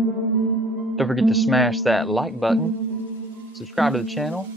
Don't forget to smash that like button, subscribe to the channel.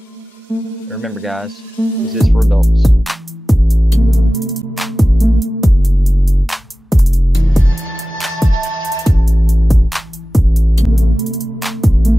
And remember, guys, this is for adults.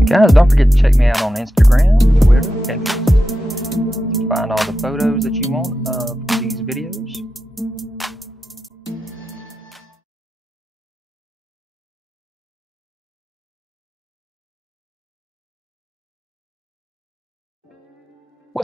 Guys, don't forget to check me out on Instagram, Twitter, to find all the photos that you want of these videos.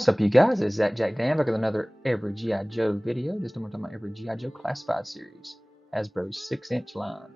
What's up, you guys? It's ZacJacDan back with another Every G.I. Joe video. This time we're talking about Every G.I. Joe Classified series, Hasbro's 6 inch line.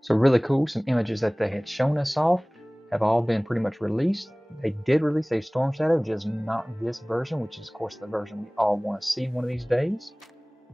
So, really cool. Some images that they had shown us off have all been pretty much released. They did release a Storm Shadow, just not this version, which is, of course, the version we all want to see one of these days.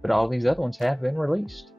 But all these other ones have been released.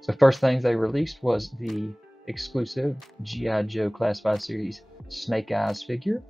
So, first things they released was the exclusive G.I. Joe Classified Series Snake Eyes figure.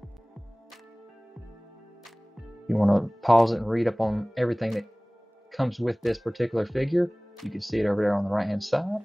You want to pause it and read up on everything that comes with this particular figure. You can see it over there on the right hand side.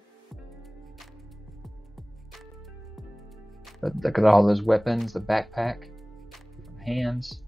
But look at all those weapons, the backpack, hands.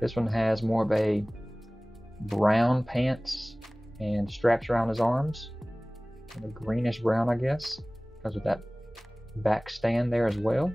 This one has more of a brown pants and straps around his arms. And a greenish brown, I guess, because of that back stand there as well.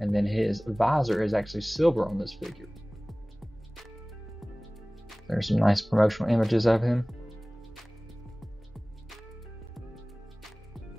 And then his visor is actually silver on this figure. There's some nice promotional images of him.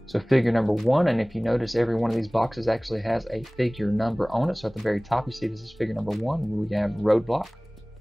So figure number one, and if you notice every one of these boxes actually has a figure number on it. So at the very top you see this is figure number one. We have Roadblock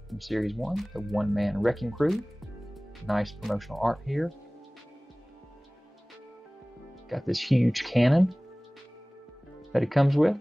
from series one, the one-man wrecking crew. Nice promotional art here. Got this huge cannon that it comes with.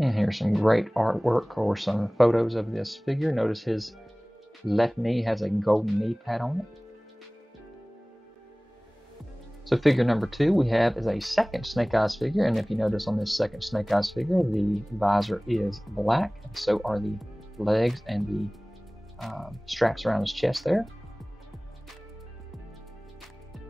And here's some great artwork or some photos of this figure. Notice his left knee has a golden knee pad on it. So figure number two we have is a second Snake Eyes figure. And if you notice on this second Snake Eyes figure, the visor is black. And so are the legs and the um, straps around his chest there.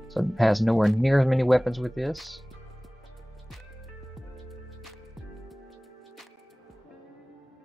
So it has nowhere near as many weapons with this.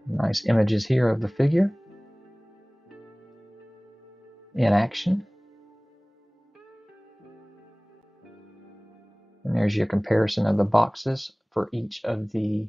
Nice images here of the figure in action. And there's your comparison of the boxes for each of the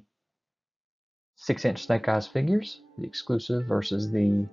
6 inch Snake Eyes figures, the exclusive versus the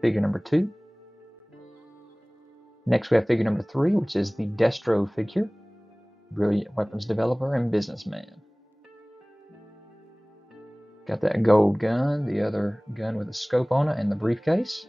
figure number two. Next, we have figure number three, which is the Destro figure, brilliant weapons developer and businessman. Got that gold gun, the other gun with a scope on it, and the briefcase.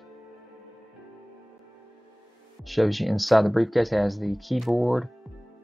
Shows you inside the briefcase has the keyboard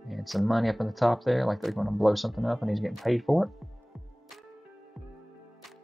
and some money up in the top there, like they're going to blow something up and he's getting paid for it.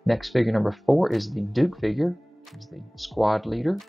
Next figure number four is the Duke figure, He's the squad leader.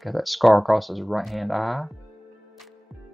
Got that scar across his right hand eye.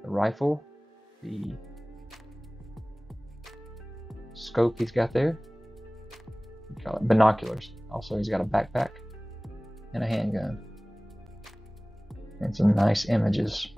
The rifle. The scope he's got there. Call it binoculars. Also, he's got a backpack and a handgun. And some nice images.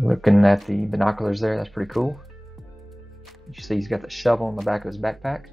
Looking at the binoculars there, that's pretty cool. You see he's got the shovel in the back of his backpack.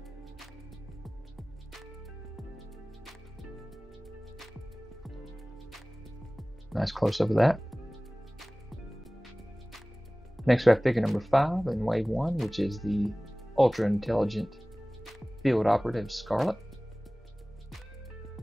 Nice close up of that. Next we have figure number five in wave one, which is the ultra intelligent field operative Scarlet.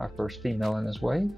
Our first female in this wave.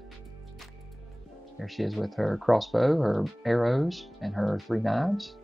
There she is with her crossbow, her arrows, and her three knives.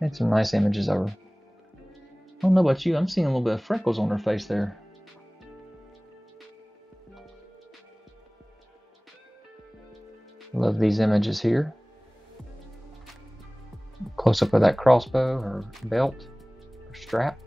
And some nice images of her. I don't know about you, I'm seeing a little bit of freckles on her face there. Love these images here. Close up of that crossbow, her belt, her strap.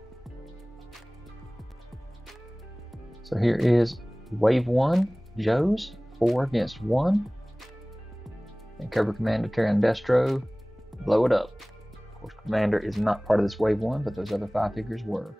So here is wave one, Joe's, four against one. And Cobra Commander carrying Destro, blow it up. Course, Commander is not part of this wave one, but those other five figures were.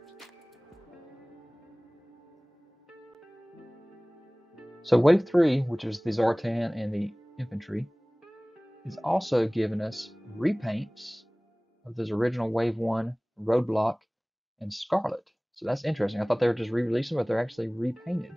So wave three, which is the Zartan and the infantry, is also giving us repaints of those original wave one roadblock and Scarlet. So that's interesting. I thought they were just re-releasing, but they're actually repainted.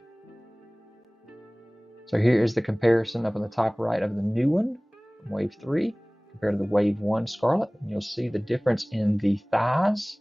So here is the comparison up on the top right of the new one, Wave 3, compared to the Wave 1 Scarlet. And you'll see the difference in the thighs.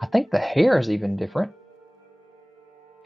I think the hair is even different.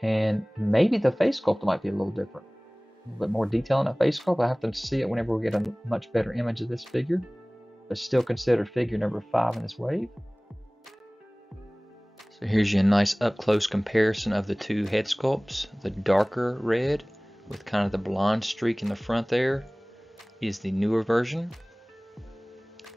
And maybe the face sculpt might be a little different. A little bit more detail in that face sculpt. I have to see it whenever we get a much better image of this figure. But still considered figure number 5 in this wave. So here's your nice up close comparison of the two head sculpts. The darker red with kind of the blonde streak in the front there is the newer version.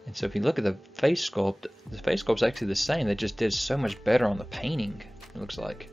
And so if you look at the face sculpt, the face sculpt's actually the same. They just did so much better on the painting, it looks like.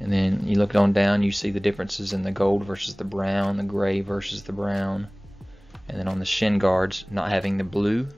And then you look on down, you see the differences in the gold versus the brown, the gray versus the brown. And then on the shin guards, not having the blue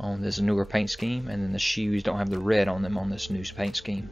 on this newer paint scheme and then the shoes don't have the red on them on this new paint scheme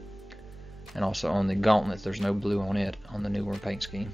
and also on the gauntlets there's no blue on it on the newer paint scheme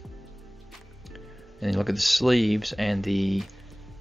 and look at the sleeves and the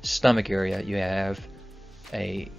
stomach area you have a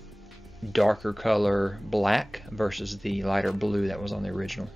darker color black versus the lighter blue that was on the original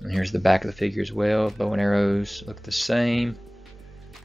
and here's the back of the figure as well bow and arrows look the same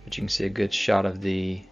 but you can see a good shot of the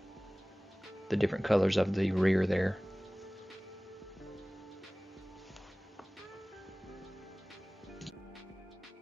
the different colors of the rear there.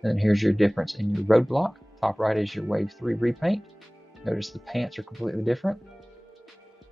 And here's your difference in your roadblock. Top right is your Wave 3 repaint. Notice the pants are completely different.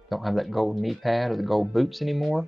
Don't have that gold knee pad or the gold boots anymore.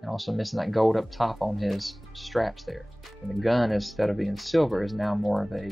And also missing that gold up top on his straps there. And the gun, instead of being silver, is now more of a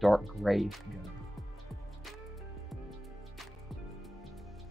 dark gray gun.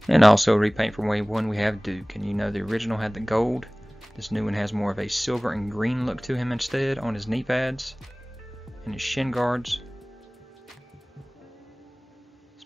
And also repaint from wave 1 we have Duke. And you know the original had the gold. This new one has more of a silver and green look to him instead on his knee pads and his shin guards.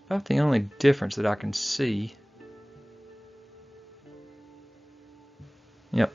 About the only difference that I can see. Yep.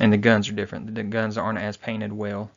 And the guns are different. The guns aren't as painted well.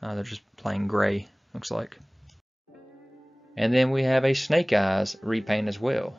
Uh, they're just plain gray, looks like. And then we have a Snake Eyes repaint as well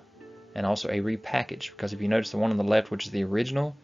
and also a repackage because if you notice the one on the left which is the original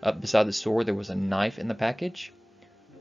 up beside the sword there was a knife in the package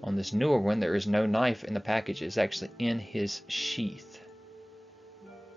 on this newer one there is no knife in the package it's actually in his sheath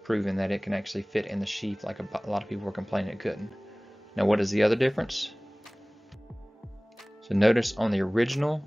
proving that it can actually fit in the sheath like a, a lot of people were complaining it couldn't. Now what is the other difference? So notice on the original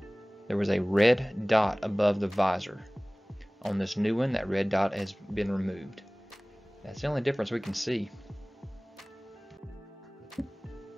there was a red dot above the visor. On this new one that red dot has been removed. That's the only difference we can see.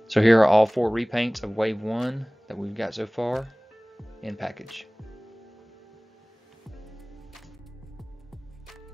So here are all four repaints of wave one that we've got so far in package.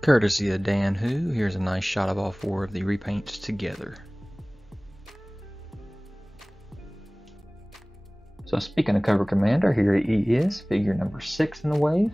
Courtesy of Dan Who, here's a nice shot of all four of the repaints together. So speaking of Cobra Commander, here he is, figure number six in the wave.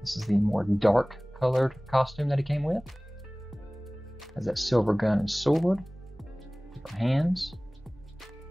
This is the more dark colored costume that he came with. Has that silver gun and sword, different hands,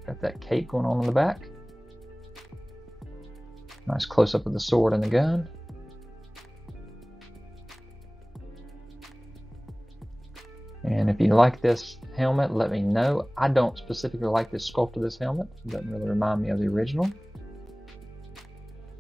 Got that cape going on in the back. Nice close up of the sword and the gun. And if you like this helmet, let me know. I don't specifically like this sculpt of this helmet. It doesn't really remind me of the original.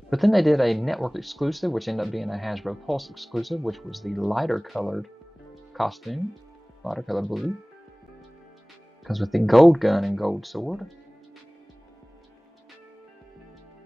But then they did a network exclusive, which ended up being a Hasbro Pulse exclusive, which was the lighter colored costume, lighter colored blue. Comes with the gold gun and gold sword.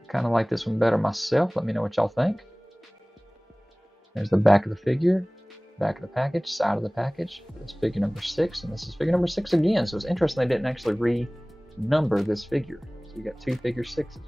Kind of like this one better myself. Let me know what y'all think. There's the back of the figure, back of the package, side of the package. This figure number six, and this is figure number six again. So it's interesting they didn't actually renumber this figure. So you got two figure sixes.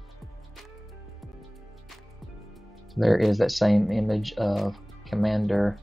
There is that same image of Commander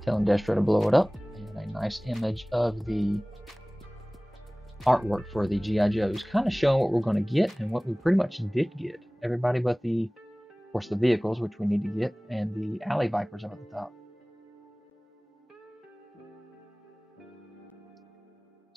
telling Destro to blow it up, and a nice image of the artwork for the G.I. Joes, kind of showing what we're going to get and what we pretty much did get. Everybody but the, of course, the vehicles, which we need to get, and the alley vipers up at the top.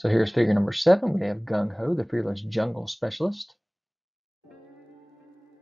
So here's figure number seven. We have Gung Ho, the fearless jungle specialist.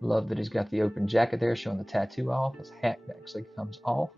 Love that he's got the open jacket there showing the tattoo off. His hat actually comes off.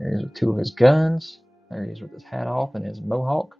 There he is with two of his guns. There he is with his hat off and his mohawk.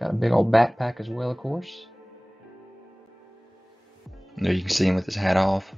Got a big old backpack as well, of course. There you can see him with his hat off.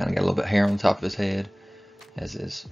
Kind of got a little bit of hair on top of his head. as his,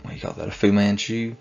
what do you call that, a Fu Manchu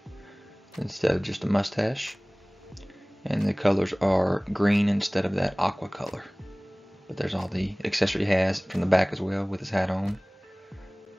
instead of just a mustache. And the colors are green instead of that aqua color. But there's all the accessory he has from the back as well with his hat on.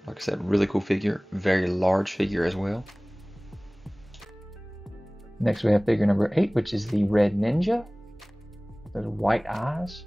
Like I said, really cool figure. Very large figure as well. Next we have figure number eight, which is the Red Ninja. There's white eyes.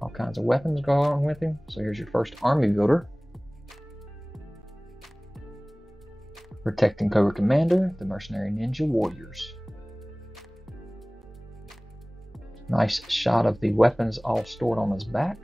All kinds of weapons go along with him. So here's your first army builder. Protecting Cobra Commander, the Mercenary Ninja Warriors. Nice shot of the weapons all stored on his back.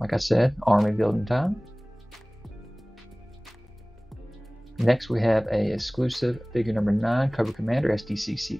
Like I said, army building time. Next, we have a exclusive figure number nine, Cobra Commander SDCC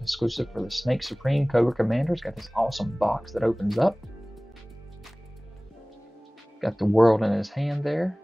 exclusive for the Snake Supreme Cobra Commander. It's got this awesome box that opens up. Got the world in his hand there.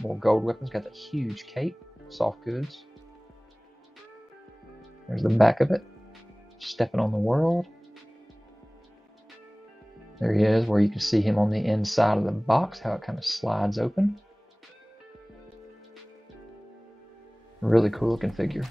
More gold weapons. Got the huge cape, soft goods. There's the back of it. Stepping on the world. There he is, where you can see him on the inside of the box, how it kind of slides open. Really cool looking figure.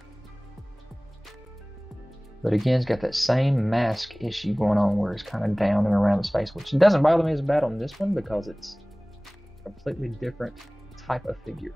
But again, it's got that same mask issue going on where it's kind of down and around his face, which doesn't bother me as bad on this one because it's a completely different type of figure.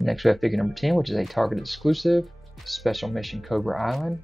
Next we have figure number 10, which is a Target exclusive, Special Mission Cobra Island,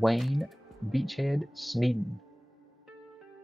Wayne Beachhead Sneeden.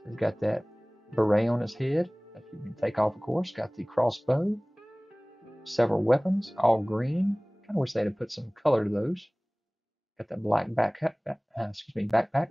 He's got that beret on his head that you can take off, of course. Got the crossbow, several weapons, all green. Kind of wish they'd have put some color to those. Got that black backpack, uh, excuse me, backpack.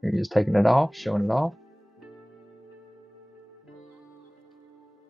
Here he is taking it off, showing it off.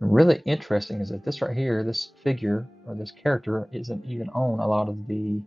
Really interesting is that this right here, this figure or this character isn't even on a lot of the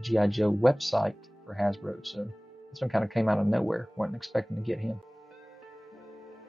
G.I. Joe website for Hasbro. So this one kind of came out of nowhere. Wasn't expecting to get him.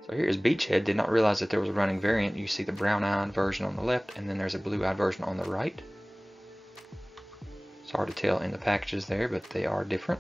So here's Beachhead. Did not realize that there was a running variant. You see the brown-eyed version on the left, and then there's a blue-eyed version on the right. It's hard to tell in the packages there, but they are different.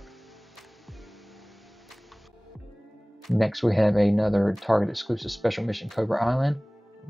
Next we have another Target exclusive Special Mission Cobra Island.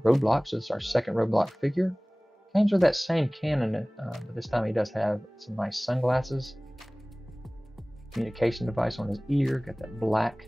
Roadblock, so it's our second Roadblock figure. Comes with that same cannon, uh, but this time he does have some nice sunglasses. Communication device on his ear, got that black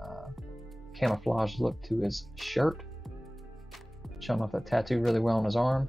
uh, camouflage look to his shirt. Showing off that tattoo really well on his arm.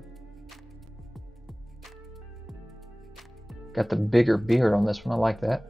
Got the bigger beard on this one. I like that.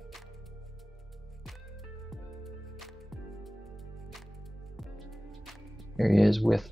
Here he is with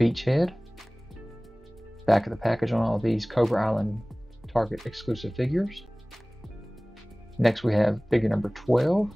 Beachhead. Back of the package on all these Cobra Island Target exclusive figures. Next we have figure number 12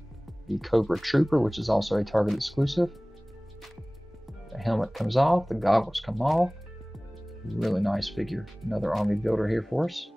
the Cobra Trooper, which is also a Target exclusive. The helmet comes off, the goggles come off. Really nice figure. Another army builder here for us.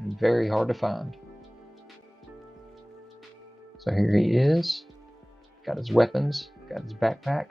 And very hard to find. So here he is. Got his weapons, got his backpack.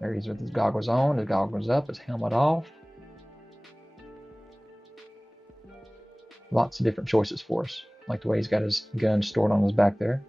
There he is with his goggles on, his goggles up, his helmet off. Lots of different choices for us. Like the way he's got his gun stored on his back there.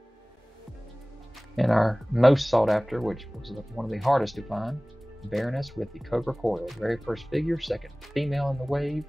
And our most sought after, which was one of the hardest to find, Baroness with the Cobra Coil. Very first figure, second female in the wave.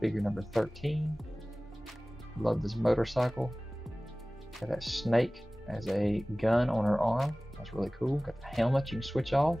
Figure number 13. Love this motorcycle. Got that snake as a gun on her arm. That's really cool. Got the helmet you can switch off.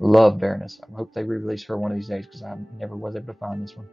Love Baroness. I hope they re-release her one of these days because I never was able to find this one.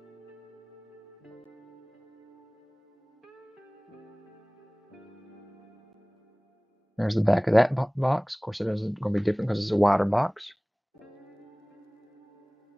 There's the back of that box. Of course, it isn't going to be different because it's a wider box.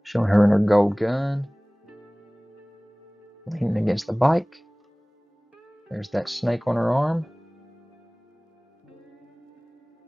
Showing her in her gold gun. Leaning against the bike. There's that snake on her arm.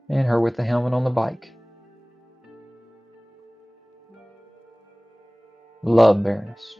And her with the helmet on the bike. Love Baroness.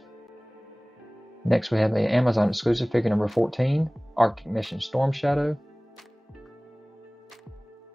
Next we have a Amazon exclusive figure number 14, Arctic Mission Storm Shadow.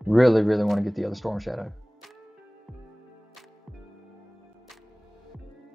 Really, really want to get the other Storm Shadow.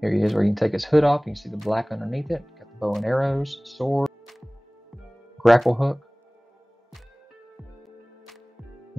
Here he is where you can take his hood off. You can see the black underneath it. Got the bow and arrows, sword, grapple hook.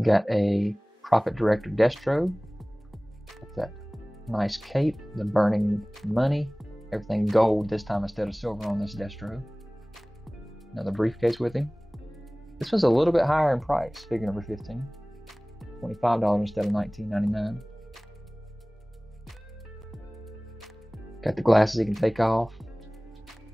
Got a Profit Director Destro. Got that nice cape, the burning money. Everything gold this time instead of silver on this Destro. Another briefcase with him. This was a little bit higher in price, figure number 15. $25 instead of $19.99. Got the glasses he can take off.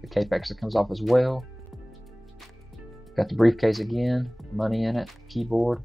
The cape extra comes off as well. Got the briefcase again, money in it, keyboard.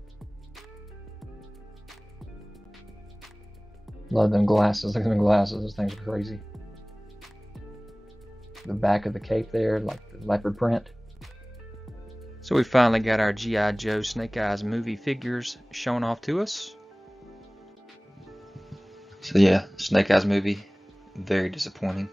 Love them glasses. Look at them glasses. Those things are crazy. The back of the cape there, like the leopard print. So we finally got our G.I. Joe Snake Eyes movie figures shown off to us. So yeah, Snake Eyes movie, very disappointing.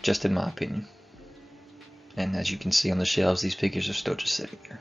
Just in my opinion. And as you can see on the shelves, these figures are still just sitting there.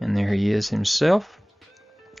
And there he is himself.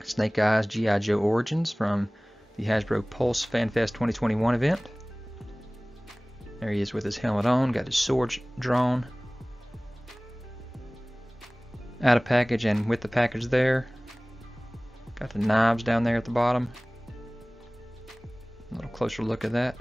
Snake Eyes G.I. Joe Origins from the Hasbro Pulse FanFest 2021 event. There he is with his helmet on, got his sword drawn. Out of package and with the package there. Got the knives down there at the bottom. A little closer look at that.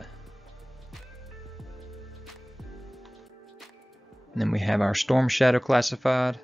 And then we have our Storm Shadow classified.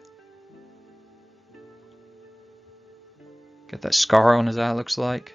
Got that scar on his eye, looks like.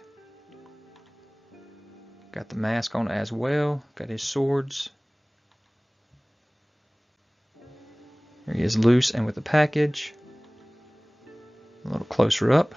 Got the mask on as well. Got his swords. There he is loose and with the package. A little closer up.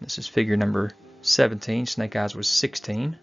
This is figure number 17. Snake Eyes was 16.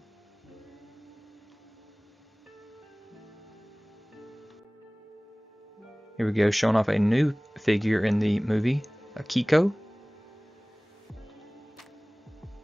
Here we go, showing off a new figure in the movie, Akiko.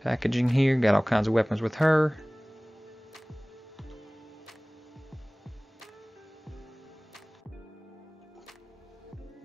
Packaging here, got all kinds of weapons with her.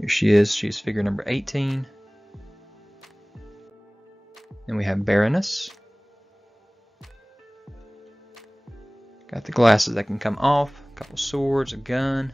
Here she is, she's figure number 18. Then we have Baroness. Got the glasses that can come off, a couple swords, a gun.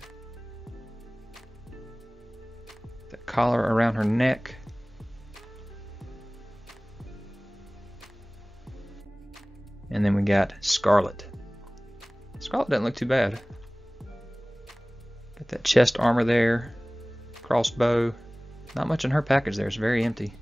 That collar around her neck. And then we got Scarlet. Scarlet doesn't look too bad. Got that chest armor there, crossbow. Not much in her package there, it's very empty.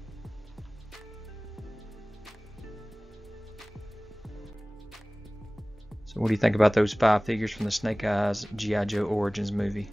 So what do you think about those five figures from the Snake Eyes G.I. Joe Origins movie?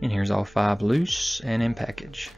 And here's all five loose and in package.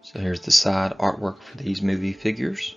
So here's the side artwork for these movie figures.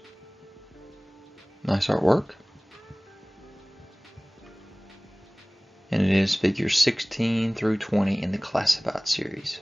Nice artwork. And it is figures 16 through 20 in the classified series.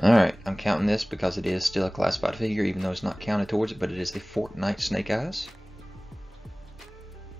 Alright, I'm counting this because it is still a classified figure even though it's not counted towards it, but it is the Fortnite Snake Eyes.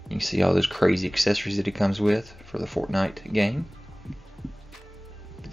You can see all those crazy accessories that it comes with for the Fortnite game.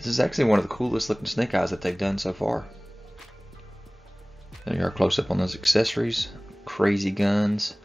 This is actually one of the coolest looking Snake Eyes that they've done so far. There you are close up on those accessories. Crazy guns,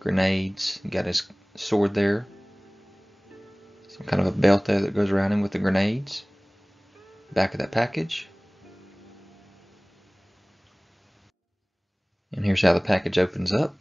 grenades, got his sword there. Some kind of a belt there that goes around him with the grenades. Back of that package. And here's how the package opens up.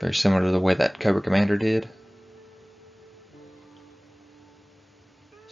Very similar to the way that Cobra Commander did.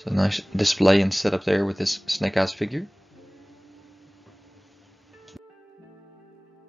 So nice display and setup there with this Snake Eyes figure.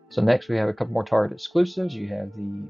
So next we have a couple more Target exclusives. You have the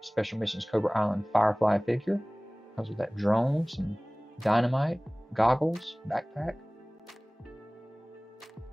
Special Missions Cobra Island Firefly figure. Comes with that drone, some dynamite, goggles, backpack.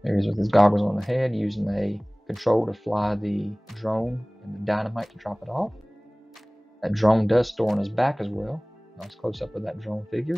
There he is with his goggles on the head, using a control to fly the drone and the dynamite to drop it off. That drone does store on his back as well. Nice close up of that drone figure.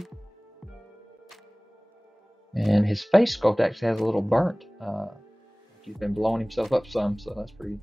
And his face sculpt actually has a little burnt. Uh, he's been blowing himself up some, so that's pretty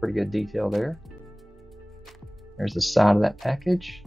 pretty good detail there. There's the side of that package.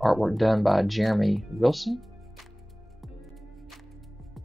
Artwork done by Jeremy Wilson.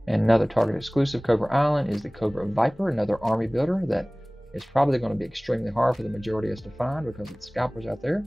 And another Target exclusive Cobra Island is the Cobra Viper, another army builder that is probably going to be extremely hard for the majority of us to find because it's scalpers out there.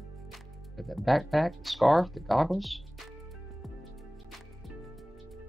Got that backpack, the scarf, the goggles.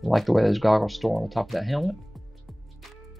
I like the way those goggles store on the top of that helmet.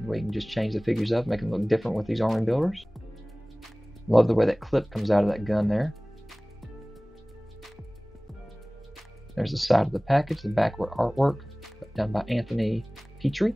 We can just change the figures up, make them look different with these army builders. Love the way that clip comes out of that gun there. There's the side of the package, the backward artwork done by Anthony Petrie.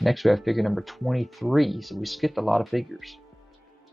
Next we have figure number 23, so we skipped a lot of figures.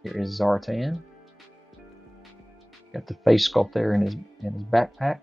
Here is Zartan. Got the face sculpt there in his in his backpack.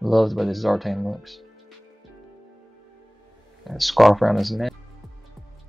Love the way this Zartan looks. Got a scarf around his neck.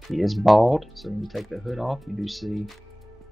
He is bald, so when you take the hood off, you do see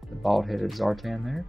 the bald-headed Zartan there.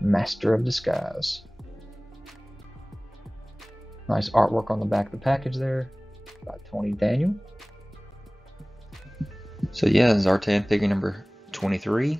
Master of Disguise. Nice artwork on the back of the package there by Tony Daniel. So yeah, Zartan figure number 23.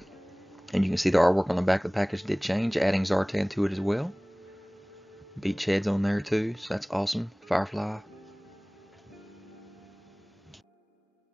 And you can see the artwork on the back of the package did change, adding Zartan to it as well. Beach heads on there too, so that's awesome. Firefly.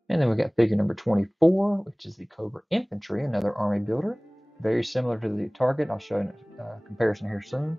And then we got figure number 24, which is the Cobra Infantry, another army builder. Very similar to the target. I'll show a uh, comparison here soon.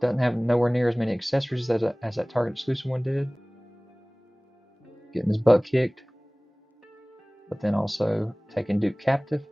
Doesn't have nowhere near as many accessories as, a, as that target exclusive one did. Getting his butt kicked. But then also taking Duke captive.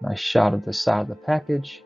Nice shot of the side of the package.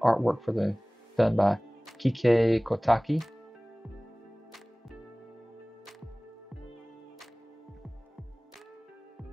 Artwork for the done by Kike Kotaki.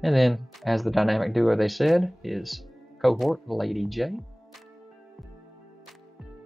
And then, as the dynamic duo they said, is cohort Lady Jaye.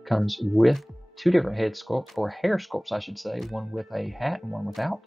Comes with two different head sculpts, or hair sculpts, I should say, one with a hat and one without.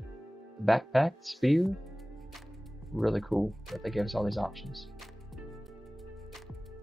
Backpack, spear, really cool that they gave us all these options.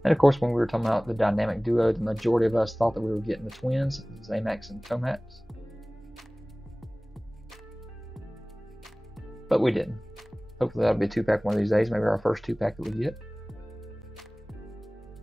And of course, when we were talking about the dynamic duo, the majority of us thought that we were getting the twins, Xamot and Tomax. But we didn't. Hopefully that'll be a two-pack one of these days. Maybe our first two-pack that we get.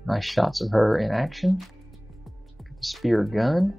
Nice shots of her in action. Spear gun.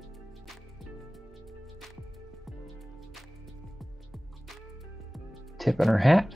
Tip in her hat.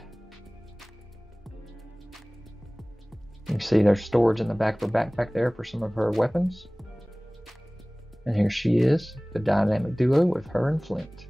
You see there's storage in the back of her backpack there for some of her weapons. And here she is, the dynamic duo with her and Flint.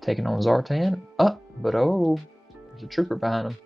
Taking on Zartan. Up, but oh, there's a trooper behind him.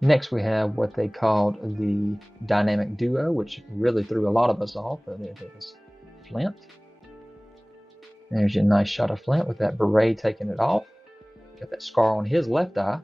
Next, we have what they called the dynamic duo, which really threw a lot of us off, but it is Flint. There's your nice shot of Flint with that beret taking it off. Got that scar on his left eye.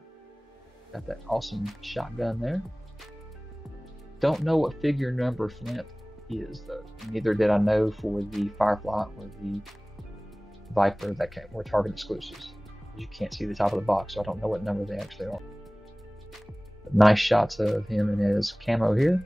Got that awesome shotgun there. Don't know what figure number Flint is, though. Neither did I know for the Firefly or the Viper that can, were Target exclusives. You can't see the top of the box, so I don't know what number they actually are. But nice shots of him in his camo here.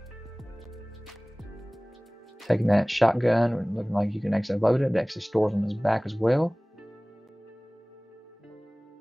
Taking that shotgun, looking like you can actually load it. It actually stores on his back as well.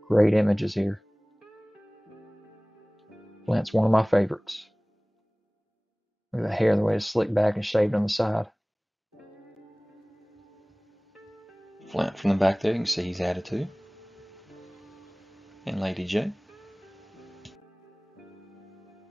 Great images here. Flint's one of my favorites. Look at the hair, the way it's slicked back and shaved on the side. Flint from the back there, you can see added to. And Lady Jaye.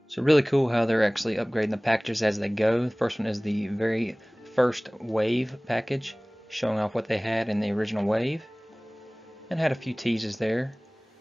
So really cool how they're actually upgrading the packages as they go. The first one is the very first wave package, showing off what they had in the original wave. And had a few teases there.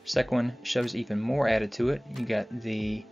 Second one shows even more added to it. You got the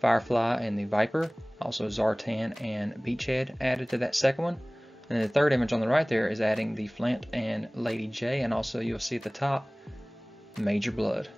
Firefly and the Viper, also Zartan and Beachhead added to that second one. And the third image on the right there is adding the Flint and Lady Jaye, and also you'll see at the top, Major Blood.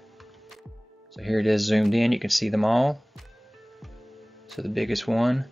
So here it is zoomed in, you can see them all. So the biggest one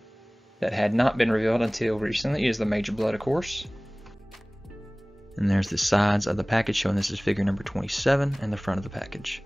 that had not been revealed until recently is the Major Blood, of course. And there's the sides of the package showing this is figure number 27 and the front of the package.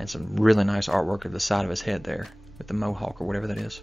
And some really nice artwork of the side of his head there with the mohawk or whatever that is.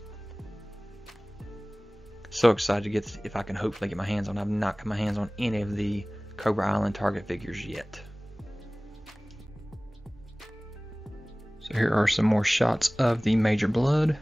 So excited to get if I can hopefully get my hands on. I've not got my hands on any of the Cobra Island Target figures yet. So here are some more shots of the Major Blood,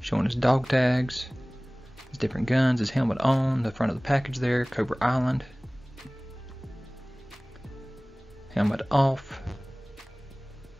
showing his dog tags, his different guns, his helmet on, the front of the package there, Cobra Island. Helmet off.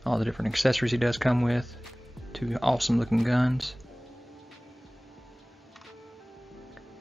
All the different accessories he does come with. Two awesome looking guns.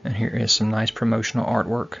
And here is some nice promotional artwork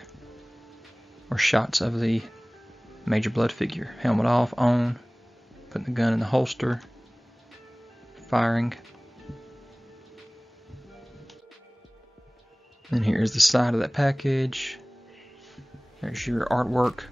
or shots of the Major Blood figure. Helmet off, on, putting the gun in the holster, firing. And here's the side of that package. There's your artwork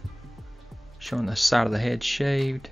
showing the side of the head shaved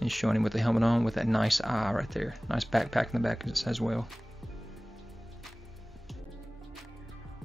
and showing him with the helmet on with that nice eye right there. Nice backpack in the back as well.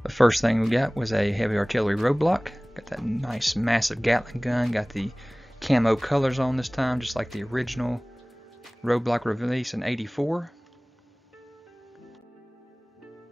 The first thing we got was a heavy artillery roadblock. Got that nice massive Gatling gun. Got the camo colors on this time, just like the original roadblock release in 84.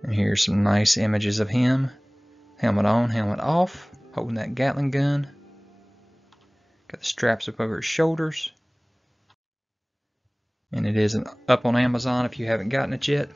And here's some nice images of him. Helmet on, helmet off, holding that Gatling gun. Got the straps up over his shoulders. And it is up on Amazon if you haven't gotten it yet.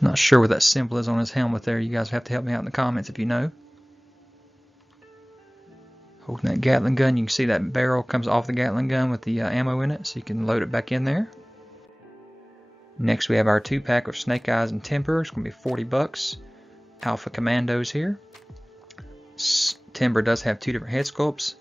Not sure what that symbol is on his helmet there. You guys have to help me out in the comments if you know. Holding that Gatling gun, you can see that barrel comes off the Gatling gun with the uh, ammo in it, so you can load it back in there. Next we have our two pack of Snake Eyes and Timber. It's going to be 40 bucks. Alpha Commandos here. Timber does have two different head sculpts.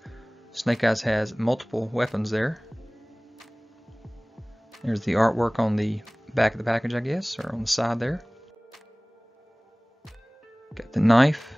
Snake Eyes has multiple weapons there. There's the artwork on the back of the package, I guess, or on the side there. Got the knife.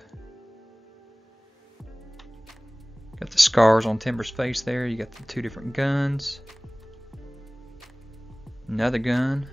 Got the scars on Timber's face there. You got the two different guns. Another gun.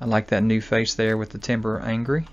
I like that new face there with the Timber angry.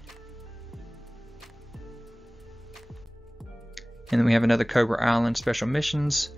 And then we have another Cobra Island Special Missions.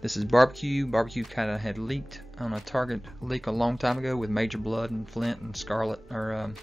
This is Barbecue. Barbecue kind of had leaked on a Target leak a long time ago with Major Blood and Flint and Scarlet, or um,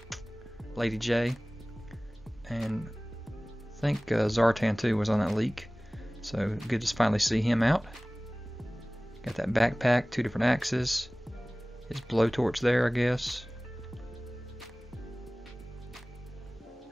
Lady Jaye. And I think uh, Zartan too was on that leak. So good to finally see him out. Got that backpack, two different axes. His blowtorch there, I guess.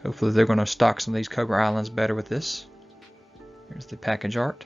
Hopefully they're going to stock some of these Cobra Islands better with this. Here's the package art.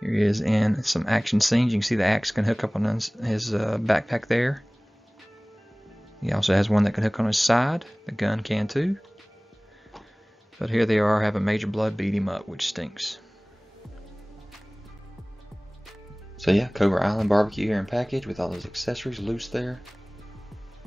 Here he is in some action scenes. You can see the axe can hook up on his, his uh, backpack there. He also has one that can hook on his side. The gun can too. But here they are having Major Blood beat him up, which stinks. So yeah, Cobra Island barbecue here in package with all those accessories loose there.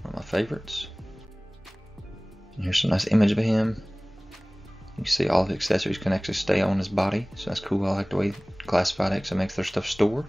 One of my favorites. And here's some nice image of him. You see all the accessories can actually stay on his body, so that's cool. I like the way Classified X makes their stuff store.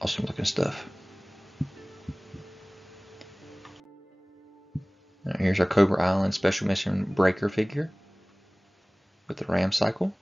Awesome looking stuff. Now here's our Cobra Island Special Mission Breaker figure with the Ram Cycle.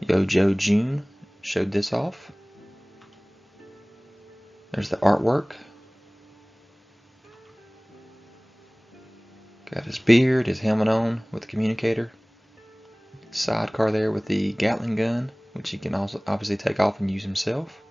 Yo Joe June showed this off. There's the artwork. Got his beard, his helmet on with the communicator. Sidecar there with the Gatling gun which he can also obviously take off and use himself.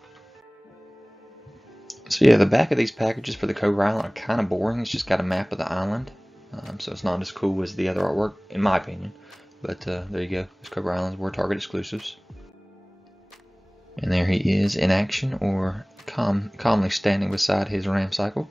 So yeah, the back of these packages for the Cobra Island are kind of boring. It's just got a map of the island. Um, so it's not as cool as the other artwork, in my opinion. But uh, there you go. These Cobra Islands were Target exclusives. And there he is in action, or calm, calmly standing beside his ram cycle.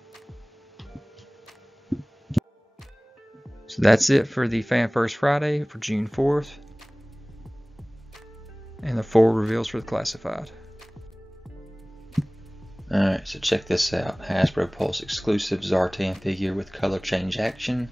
So that's it for the Fan First Friday for June 4th and the full reveals for the classified. Alright, so check this out. Hasbro Pulse exclusive Zartan figure with color change action.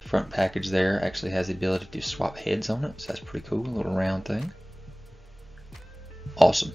Front package there actually has the ability to swap heads on it, so that's pretty cool. A little round thing. Awesome.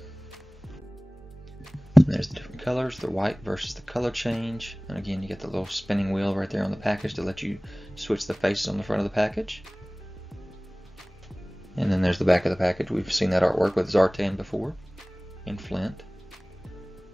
There's the different colors, the white versus the color change. And again, you get the little spinning wheel right there on the package to let you switch the faces on the front of the package. And then there's the back of the package. We've seen that artwork with Zartan before in Flint.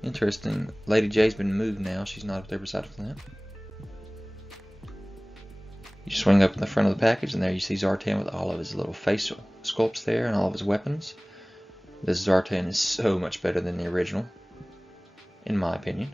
Interesting. Lady Jaye's been moved now. She's not up there beside Flint. You swing up in the front of the package, and there you see Zartan with all of his little face sculpts there and all of his weapons. This Zartan is so much better than the original, in my opinion.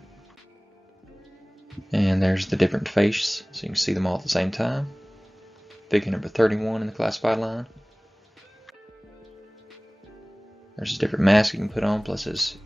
And there's the different face, so you can see them all at the same time. Figure number 31 in the classified line. There's a different mask you can put on, plus his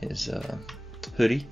his uh, hoodie.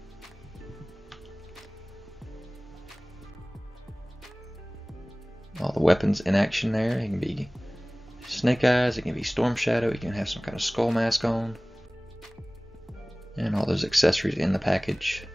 All the weapons in action there. It can be Snake Eyes, it can be Storm Shadow, it can have some kind of skull mask on. And all those accessories in the package.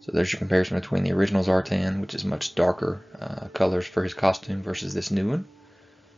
So there's your comparison between the original Zartan, which is much darker uh, colors for his costume, versus this new one.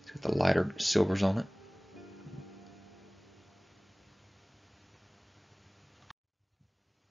It's got the lighter silvers on it.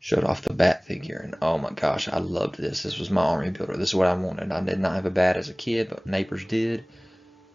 showed off the bat figure and oh my gosh I loved this this was my army builder this is what I wanted I did not have a bat as a kid but neighbors did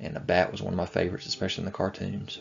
and the bat was one of my favorites especially in the cartoons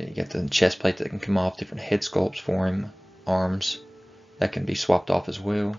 you get the chest plate that can come off different head sculpts for him arms that can be swapped off as well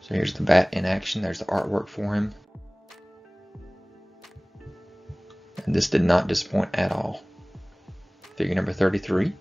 so here's the bat in action there's the artwork for him and this did not disappoint at all Figure number 33.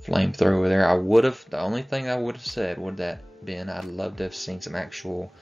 Flamethrower there. I would have, the only thing I would have said would that been, I'd love to have seen some actual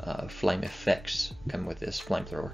uh, flame effects come with this flamethrower.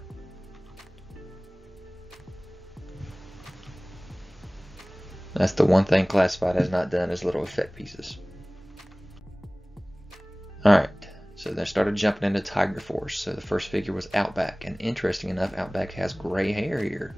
That's the one thing Classified has not done is little effect pieces. Alright, so they started jumping into Tiger Force. So the first figure was Outback. And interesting enough, Outback has gray hair here.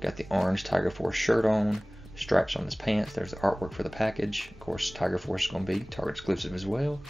Got the orange Tiger Force shirt on, stripes on his pants. There's the artwork for the package. Of course, Tiger Force is going to be Target exclusive as well.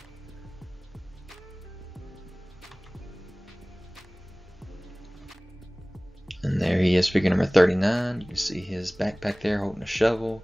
And there he is, figure number 39. You can see his backpack there holding a shovel.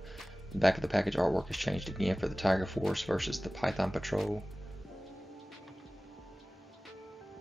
The back of the package artwork has changed again for the Tiger Force versus the Python Patrol.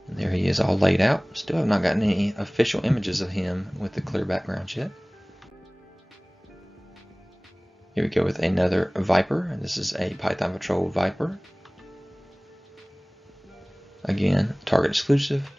And there he is all laid out. Still have not gotten any official images of him with the clear background yet. Here we go with another Viper. And this is a Python Patrol Viper. Again, Target exclusive.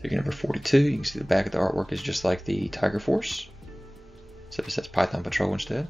Figure number 42. You can see the back of the artwork is just like the Tiger Force. Except it says Python Patrol instead.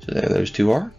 So there those two are.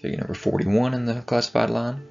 Figure number 41 in the classified line.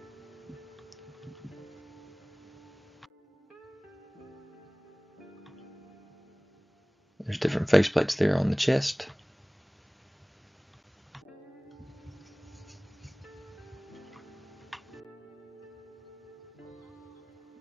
There's different faceplates there on the chest.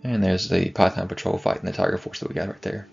And there's the Python Patrol fighting the Tiger Force that we got right there.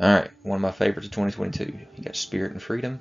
Alright, one of my favorites of 2022. You got Spirit and Freedom.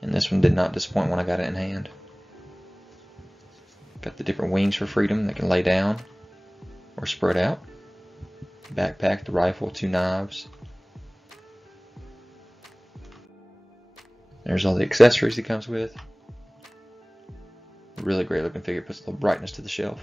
And this one did not disappoint when I got it in hand. Got the different wings for freedom that can lay down or spread out. Backpack, the rifle, two knives. There's all the accessories it comes with. Really great looking figure, puts a little brightness to the shelf.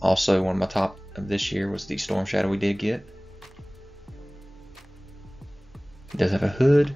Also, one of my top of this year was the Storm Shadow we did get. It does have a hood,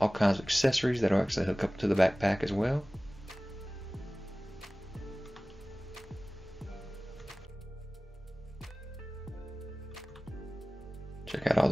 all kinds of accessories that'll actually hook up to the backpack as well.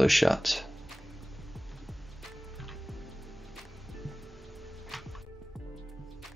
Those shots.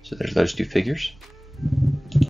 So there's those two figures. So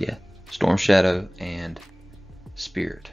yeah, Storm Shadow and Spirit.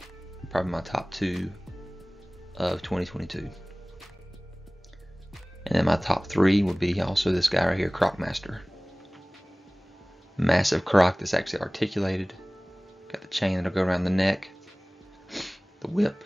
Probably my top two of 2022. And then my top three would be also this guy right here, Crocmaster. Massive croc that's actually articulated. Got the chain that'll go around the neck. The whip.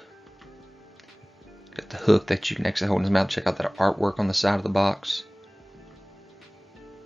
Got the hook that you can actually hold in his mouth. Check out that artwork on the side of the box.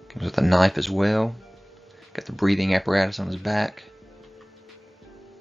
Comes with a knife as well. Got the breathing apparatus on his back.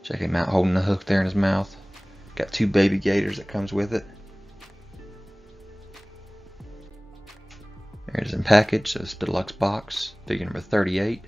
Check him out holding the hook there in his mouth. Got two baby gators that comes with it. There it is in package, so it's deluxe box, figure number 38.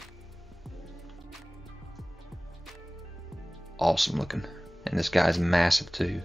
Awesome looking. And this guy's massive too.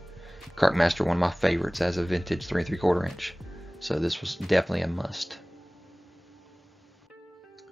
Crocmaster, one of my favorites as a vintage 3 and 3 quarter inch. So this was definitely a must.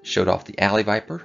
Showed off the Alley Viper.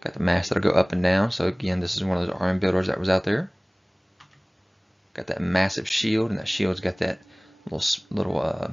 Got the mask that'll go up and down. So again, this is one of those arm builders that was out there. Got that massive shield, and that shield's got that little little uh,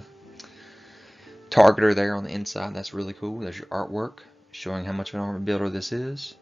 targeter there on the inside. That's really cool. There's your artwork showing how much of an armor builder this is.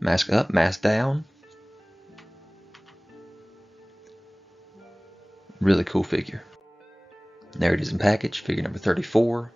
Mask up, mask down. Really cool figure. There it is in package, figure number 34.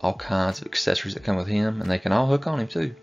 All kinds of accessories that come with him, and they can all hook on him too.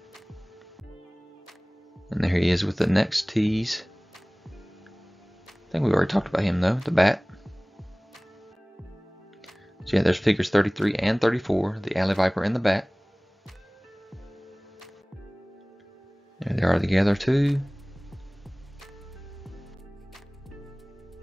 And there he is with the next tease. I think we already talked about him though, the bat. So yeah, there's figures 33 and 34, the Alley Viper and the bat. Are together too.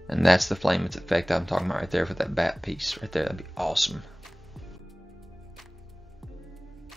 And that's the Flamens effect I'm talking about right there for that bat piece right there. That'd be awesome.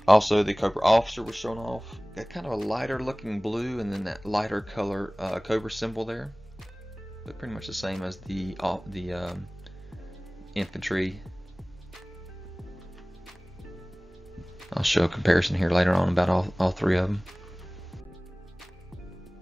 Also, the Cobra Officer was shown off. Got kind of a lighter looking blue and then that lighter color uh, Cobra symbol there. But pretty much the same as the, uh, the um, infantry. I'll show a comparison here later on about all, all three of them.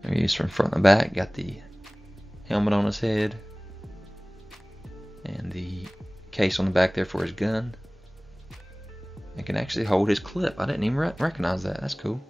There he is from front and back. Got the helmet on his head and the case on the back there for his gun. It can actually hold his clip. I didn't even re recognize that. That's cool.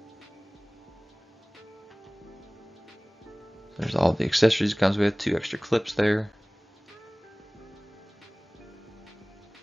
There's all the accessories it comes with. Two extra clips there.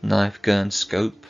Knife, gun, scope.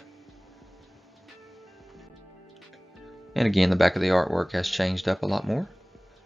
And again, the back of the artwork has changed up a lot more.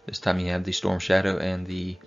This time you have the Storm Shadow and the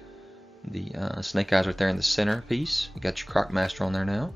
the uh, snake eyes right there in the center piece. You got your Croc Master on there now.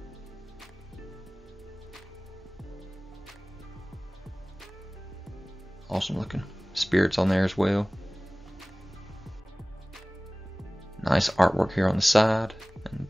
Awesome looking. Spirits on there as well. Nice artwork here on the side. And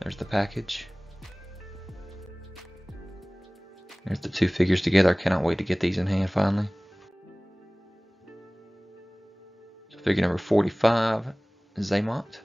there's the package. There's the two figures together. I cannot wait to get these in hand finally. Figure number 45 Xamot.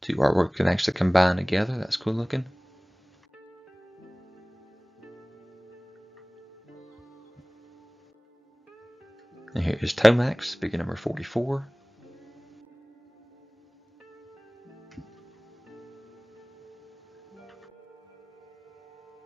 Two artwork can actually combine together. That's cool looking. And here is Tomax, figure number 44.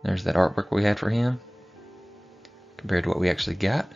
There's that artwork we had for him compared to what we actually got.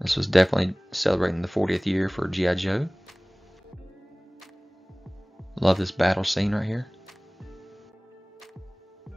This was definitely celebrating the 40th year for G.I. Joe. Love this battle scene right here.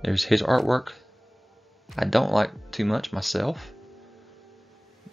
There's his artwork. I don't like too much myself.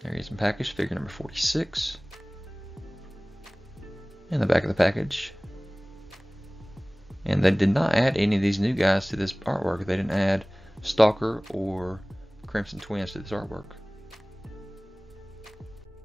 There he is in package, figure number 46. In the back of the package. And they did not add any of these new guys to this artwork. They didn't add Stalker or Crimson Twins to this artwork.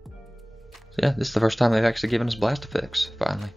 So yeah, this is the first time they've actually given us blast effects, finally.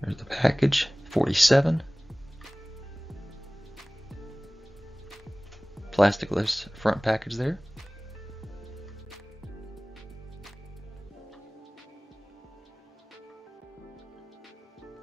There's the package, 47. Plasticless front package there.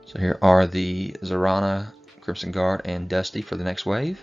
So here are the Zarana, Crimson Guard, and Dusty for the next wave.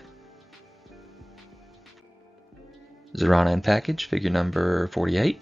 Zarana in package, figure number 48.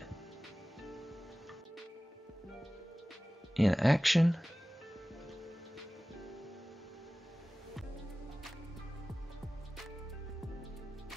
In action.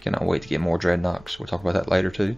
Cannot wait to get more Dreadnoks. We'll talk about that later too.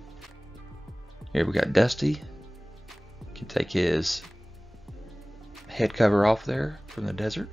Here we got Dusty. Can take his head cover off there from the desert.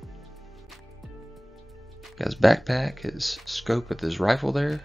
Got his backpack, his scope with his rifle there.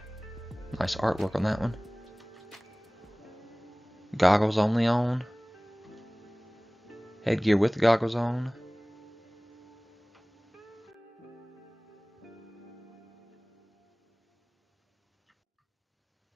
Nice artwork on that one. Goggles only on. Headgear with the goggles on.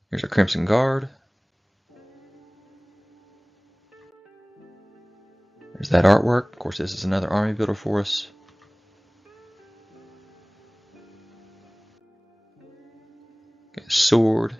Here's our Crimson Guard. There's that artwork. Of course, this is another army builder for us. Sword.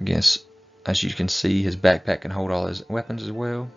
I guess, as you can see, his backpack can hold all his weapons as well.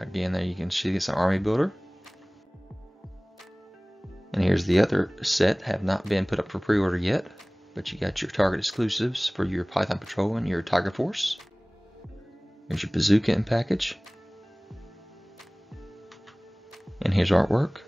Again, there you can see it's an army builder. And here's the other set, have not been put up for pre-order yet, but you got your Target exclusives for your Python Patrol and your Tiger Force. Here's your bazooka in package. And here's artwork.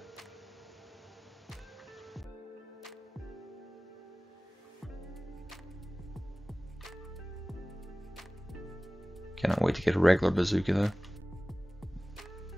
Cannot wait to get a regular bazooka though.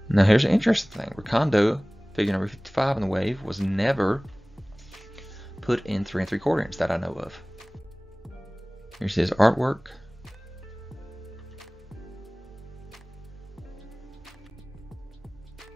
Now here's an interesting thing. Recondo, figure number 55 in the wave, was never put in 3 and 3 quarter inch that I know of. Here's his artwork.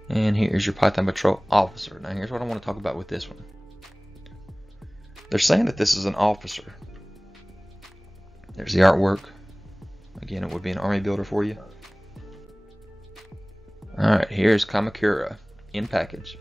And here's your Python Patrol officer. Now here's what I want to talk about with this one. They're saying that this is an officer. There's the artwork. Again, it would be an army builder for you. Alright, here's Kamakura in package.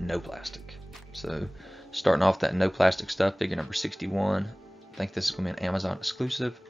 No plastic. So starting off that no plastic stuff, figure number 61. I think this is going to be an Amazon exclusive.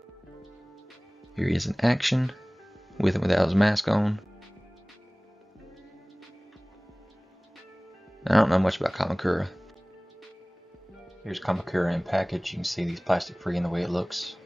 Here he is in action, with and without his mask on. I don't know much about Kamakura. Here's Kamakura in package. You can see these plastic free in the way it looks.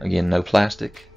Again, no plastic.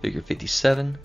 Figure 57.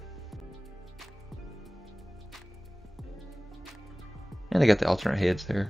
And they got the alternate heads there.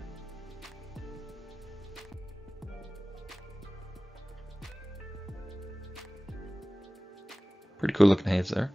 Pretty cool looking heads there.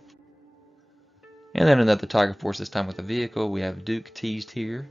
And then another Tiger Force, this time with a vehicle. We have Duke teased here.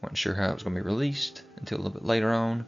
Wasn't sure how it was going to be released until a little bit later on.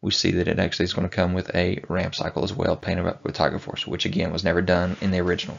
We see that it actually is going to come with a ramp cycle as well, painted up with Tiger Force, which again was never done in the original.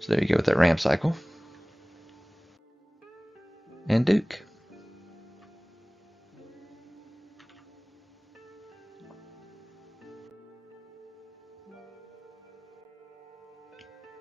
So there you go with that ramp cycle. And Duke.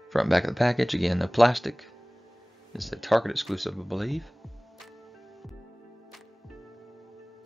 Front back of the package, again, the plastic. This is a Target exclusive, I believe.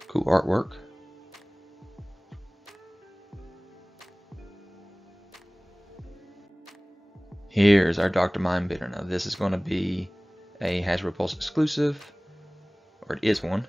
Cool artwork. Here's our Dr. Mindbender. Now this is going to be a Hasbro Pulse exclusive, or it is one.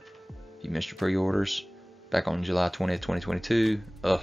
If you missed your pre-orders back on July 20th, 2022. Ugh.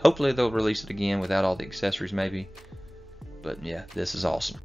Hopefully they'll release it again without all the accessories maybe. But yeah, this is awesome.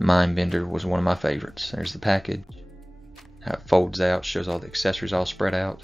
Mindbender was one of my favorites. There's the package. How it folds out, shows all the accessories all spread out.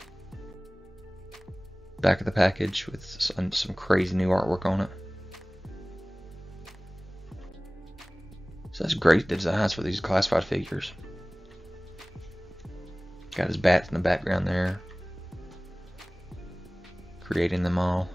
Back of the package with some, some crazy new artwork on it. So that's great designs for these classified figures. Got his bats in the background there. Creating them all.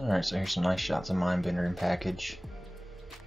Alright, so here's some nice shots of Mindbender in package.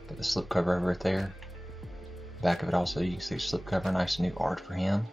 Got the slipcover over it there. Back of it also, you can see the slipcover, nice new art for him.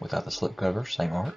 Without the slipcover, same art.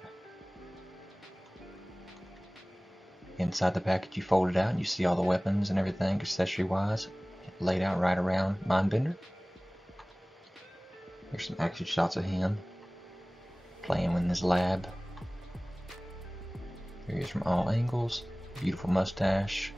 Inside the package you fold it out and you see all the weapons and everything accessory wise laid out right around Mindbender. Here's some action shots of him playing in his lab. Here he is from all angles. Beautiful mustache.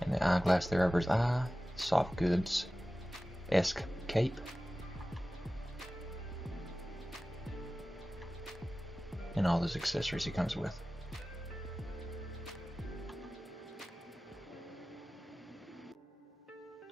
And the eyeglass there over his eye. Soft goods esque cape. And all those accessories he comes with.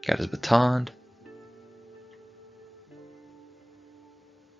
Got his baton.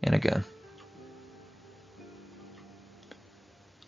And a gun.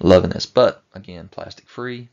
Loving this, but again, plastic free.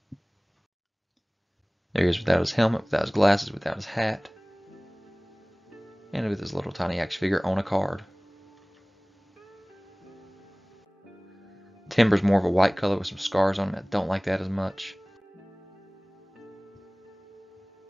There he is without his helmet, without his glasses, without his hat. And with his little tiny action figure on a card. Timber's more of a white color with some scars on him. I don't like that as much.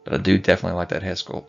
But I do definitely like that head sculpt.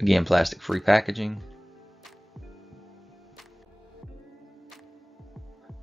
Again, plastic free packaging.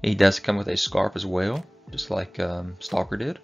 He does come with a scarf as well, just like um, Stalker did.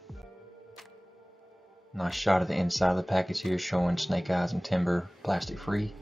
Nice shot of the inside of the package here showing Snake Eyes and Timber plastic free.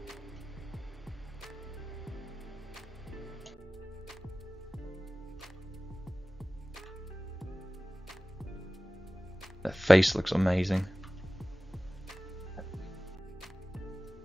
That face looks amazing.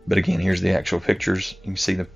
But again, here's the actual pictures. You can see the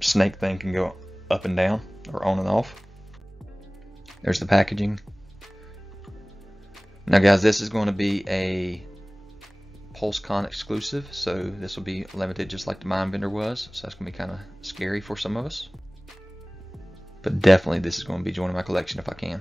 snake thing can go up and down or on and off. There's the packaging. Now guys, this is going to be a PulseCon exclusive, so this will be limited just like the Mindbender was, so that's going to be kind of scary for some of us. But definitely this is going to be joining my collection if I can.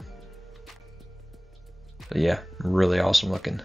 But yeah, really awesome looking.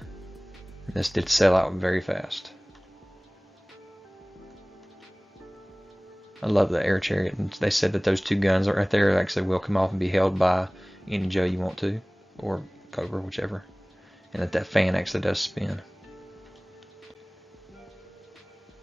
This did sell out very fast. I love the air chariot. And they said that those two guns right there actually will come off and be held by any Joe you want to, or Cobra, whichever. And that that fan actually does spin.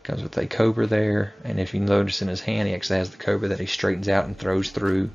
Comes with a Cobra there, and if you notice in his hand, he actually has the Cobra that he straightens out and throws through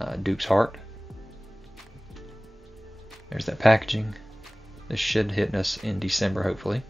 uh, Duke's heart. There's that packaging. This should hit us in December, hopefully.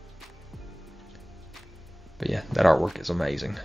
But yeah, that artwork is amazing.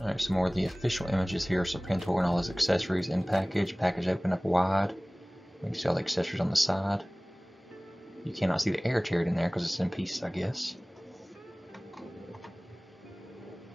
Alright, some more of the official images here. Serpentor and all his accessories in package. Package open up wide. You can see all the accessories on the side. You cannot see the air chariot in there because it's in pieces, I guess.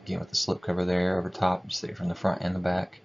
Again with the slipcover there over top. You see it from the front and the back.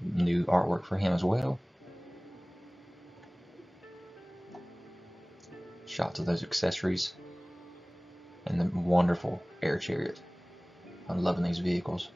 New artwork for him as well. Shots of those accessories. And the wonderful air chariot. I'm loving these vehicles.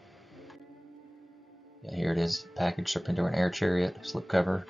Yeah, here it is, package Serpentor and Air Chariot, slipcover,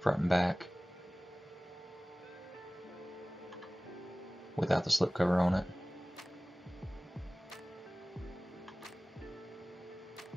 front and back, without the slipcover on it.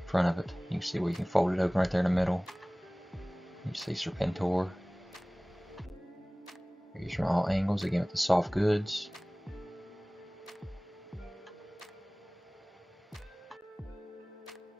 Front of it, you can see where you can fold it open right there in the middle. You see Serpentor. Here's from all angles, again with the soft goods.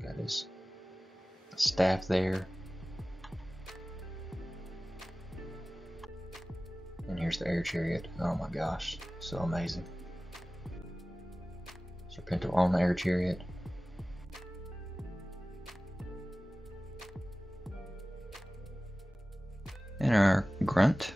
Got his staff there. And here's the air chariot. Oh my gosh, so amazing. Serpentor on the air chariot. And our grunt.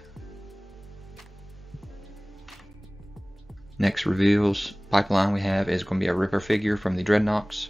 Next reveals pipeline we have is going to be a Ripper figure from the Dreadnoks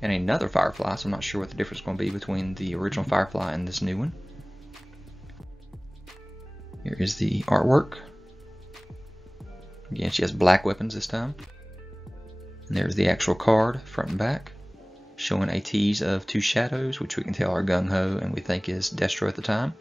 and another Firefly, so I'm not sure what the difference is going to be between the original Firefly and this new one. Here is the artwork. Again, she has black weapons this time. And there's the actual card, front and back, showing a tease of two shadows, which we can tell are Gung Ho and we think is Destro at the time.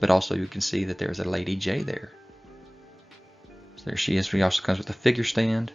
But also you can see that there's a Lady Jaye there. So there she is. She also comes with a figure stand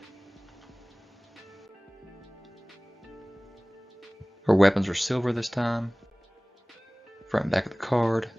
Her weapons are silver this time. Front and back of the card.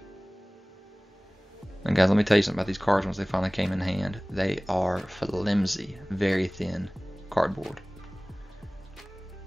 And guys, let me tell you something about these cards once they finally came in hand. They are flimsy, very thin cardboard.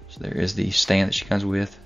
So there is the stand that she comes with.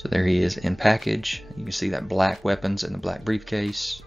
So there he is in package. You can see that black weapons in the black briefcase.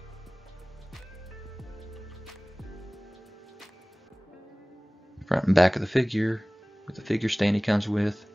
Front and back of the figure with the figure stand he comes with.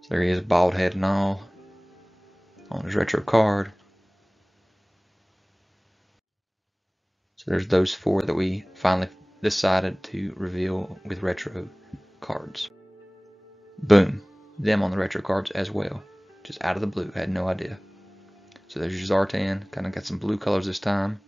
So there he is, bald head and all on his retro card. So there's those four that we finally decided to reveal with retro cards. Boom. Them on the retro cards as well. Just out of the blue. Had no idea. So there's your Zartan. Kind of got some blue colors this time.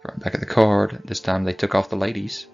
Front back of the card. This time they took off the ladies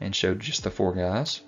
and showed just the four guys.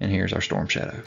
And here's our Storm Shadow.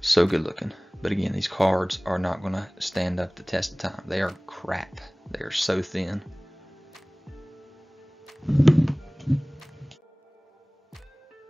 So good looking. But again, these cards are not going to stand up the test of time. They are crap. They are so thin.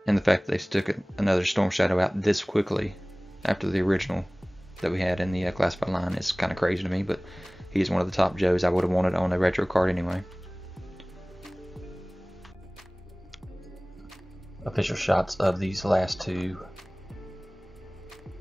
And the fact that they stuck another Storm Shadow out this quickly after the original that we had in the uh, classified line is kind of crazy to me, but he's one of the top Joes I would have wanted on a retro card anyway. Official shots of these last two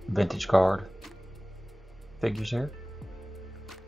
vintage card figures here.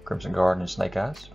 Crimson Guard and Snake Eyes.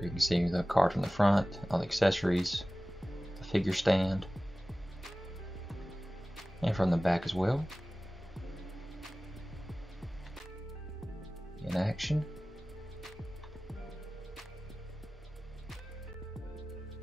So you can see the card from the front, all the accessories, the figure stand, and from the back as well. In action.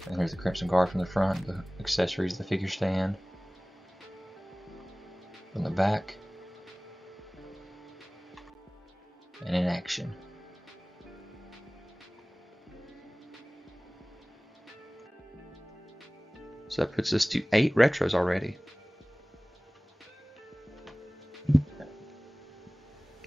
And here's the Crimson Guard from the front, the accessories, the figure stand. From the back. And in action. So that puts us to eight retros already.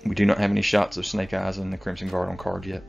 We do not have any shots of Snake Eyes and the Crimson Guard on card yet.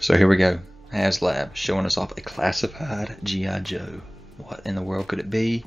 So here we go. HasLab showing us off a classified G.I. Joe. What in the world could it be?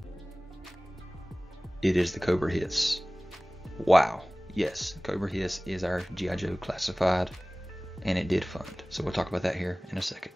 It is the Cobra Hiss. Wow. Yes, Cobra Hiss is our G.I. Joe classified, and it did fund. So we'll talk about that here in a second.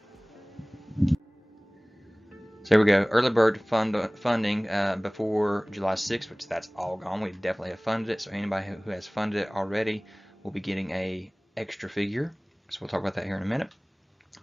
So here we go. Early bird fund, funding uh, before July 6th, which that's all gone. We definitely have funded it. So anybody who, who has funded it already will be getting a extra figure. So we'll talk about that here in a minute.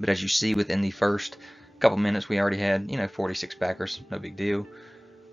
But as you see within the first couple minutes, we already had, you know, 46 backers, no big deal.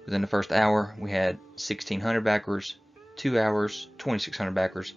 Within the first hour, we had 1,600 backers, two hours, 2,600 backers,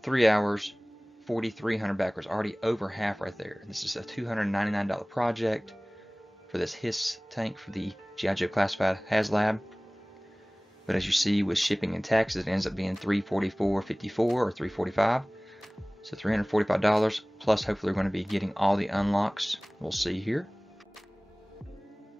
three hours, 4,300 backers, already over half right there. This is a $299 project for this HISS tank for the G.I. Joe Classified HasLab. But as you see with shipping and taxes, it ends up being 344.54 or 345. So $345 plus hopefully we're going to be getting all the unlocks. We'll see here.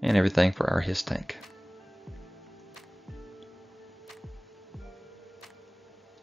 And everything for our HISS tank.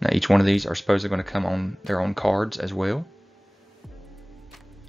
Now each one of these are supposedly going to come on their own cards as well.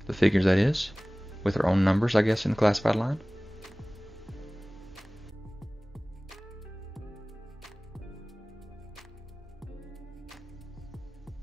The figures that is, with their own numbers I guess in the classified line.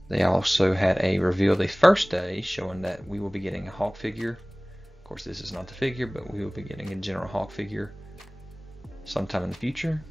They also had a reveal the first day showing that we will be getting a Hawk figure. Of course, this is not the figure, but we will be getting a General Hawk figure sometime in the future.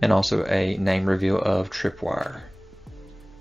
And also a name reveal of Tripwire.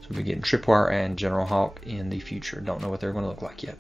So we'll be getting Tripwire and General Hawk in the future. Don't know what they're going to look like yet.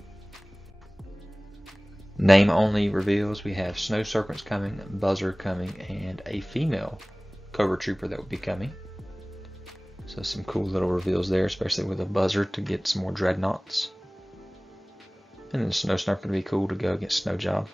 Name only reveals. We have Snow Serpents coming, Buzzer coming, and a female Cobra Trooper that will be coming. So some cool little reveals there, especially with a buzzer to get some more Dreadnoks. And then Snow Serpent to be cool to go against Snow Job.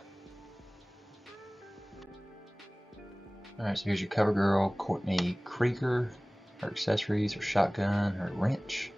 Alright, so here's your cover girl, Courtney Krieger. Her accessories, her shotgun, her wrench,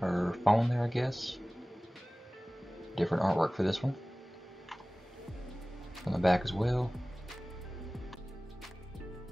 her phone there, I guess. Different artwork for this one. On the back as well.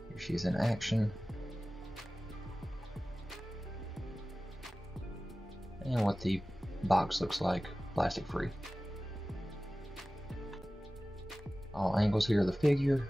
Here she is in action. and what the box looks like plastic free. All angles here of the figure.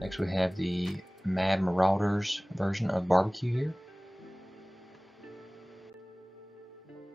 Next we have the Mad Marauders version of barbecue here.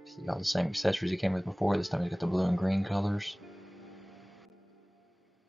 See all the same accessories he came with before. This time he's got the blue and green colors.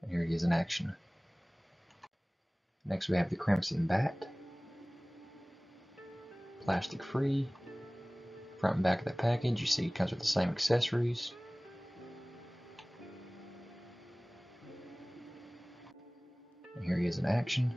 And here he is in action. Next we have the Crimson Bat. Plastic free. Front and back of the package, you see it comes with the same accessories. And here he is in action.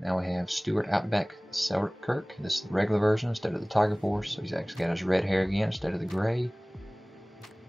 Now we have Stuart Outback Selkirk. This is the regular version instead of the Tiger Force. So he's actually got his red hair again instead of the gray.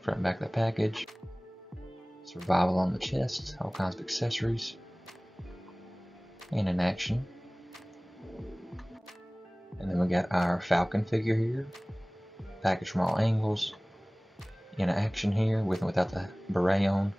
Front and back of the package. Survival on the chest. All kinds of accessories. And in action. And then we got our Falcon figure here. Package from all angles. In action here with and without the beret on.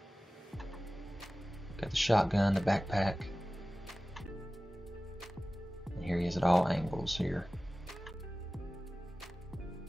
Got the shotgun, the backpack. And here he is at all angles here.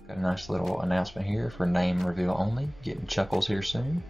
Got a nice little announcement here for name reveal only. Getting Chuckles here soon.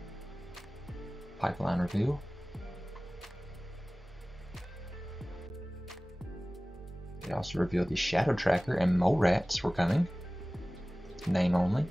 Pipeline reveal. They also revealed the Shadow Tracker and Mole Rats were coming. Name only.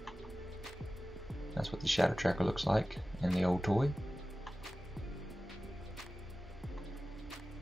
That's what the Shadow Tracker looks like in the old toy.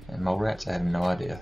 And Mole Rats, I have no idea.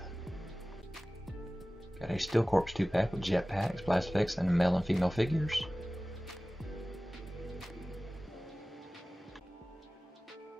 Got a Steel Corps 2 pack with jetpacks, blast effects, and male and female figures.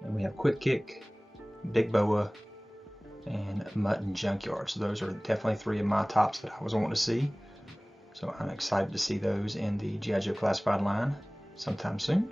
And we have Quick Kick, Big Boa, and Mutt and Junkyard. So those are definitely three of my tops that I was wanting to see. So I'm excited to see those in the G.I. Joe Classified line sometime soon.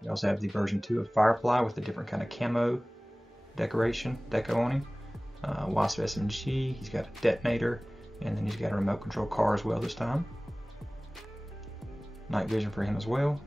We also have the version 2 of Firefly with a different kind of camo decoration, deco on him. Uh, Wasp SMG, he's got a detonator, and then he's got a remote control car as well this time. Night vision for him as well.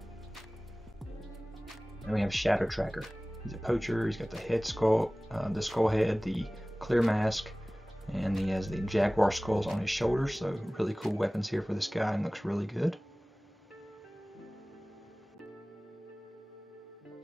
And we have Shadow Tracker. He's a poacher. He's got the head skull, uh, the skull head, the clear mask, and he has the jaguar skulls on his shoulders. So really cool weapons here for this guy, and looks really good.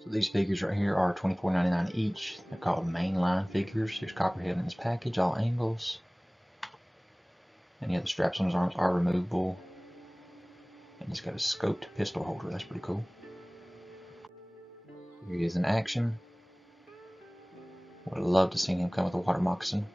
So these figures right here are $24.99 each. They're called mainline figures. Here's Copperhead in his package, all angles. And yeah, the straps on his arms are removable. And he's got a scoped pistol holder. That's pretty cool. Here he is in action. Would have loved to see him come with a water moccasin.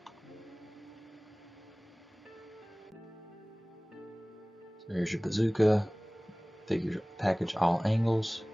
So here's your bazooka. Figure package all angles.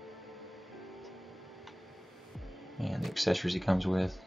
And the accessories he comes with.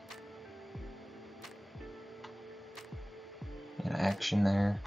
In action there.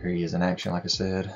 Here he is in action like I said.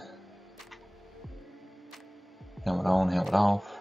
Helmet on, helmet off.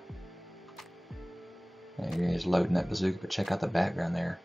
There he is loading that bazooka, but check out the background there.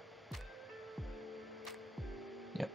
Yep,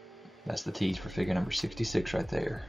that's the tease for figure number 66 right there.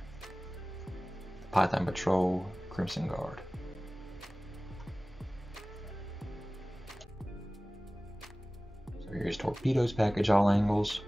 Python Patrol Crimson Guard. Here's Torpedoes package, all angles.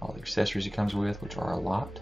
All the accessories he comes with, which are a lot.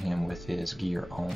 him with his gear on.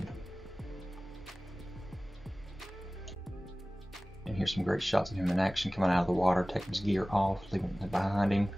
And here's some great shots of him in action coming out of the water, taking his gear off, leaving it behind him.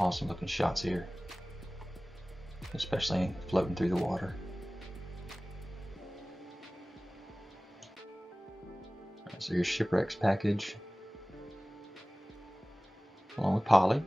Awesome looking shots here, especially floating through the water. Right, so here's Shipwreck's package, along with Polly.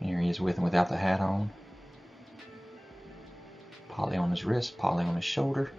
Here he is with and without the hat on. Polly on his wrist, Polly on his shoulder,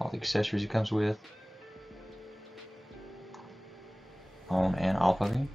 all the accessories he comes with, on and off of him.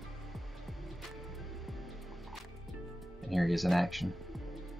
And here he is in action.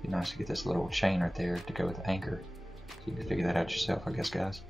Be nice to get this little chain right there to go with the anchor. So you can figure that out yourself, I guess, guys.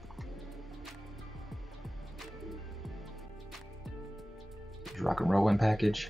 Rock and rolling package.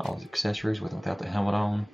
All his accessories with and without the helmet on.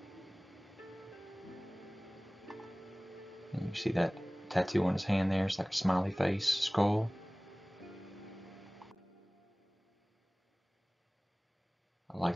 And you see that tattoo on his hand there. It's like a smiley face skull.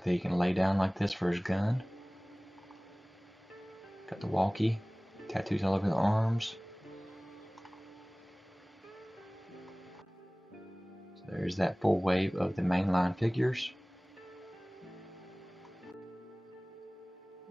That he can lay down like this for his gun. Got the walkie. Tattoos all over the arms. So there's that full wave of the mainline figures.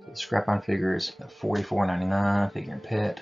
So the scrap-on figure is $44.99, figure and pet,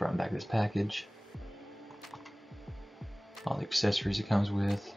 and back of this package. All the accessories it comes with.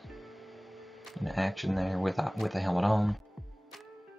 In action there with, with the helmet on.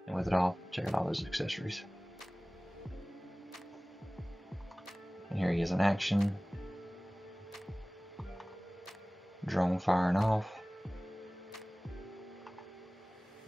And with it all, check out all those accessories. And here he is in action. Drone firing off.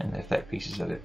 And the effect pieces of it.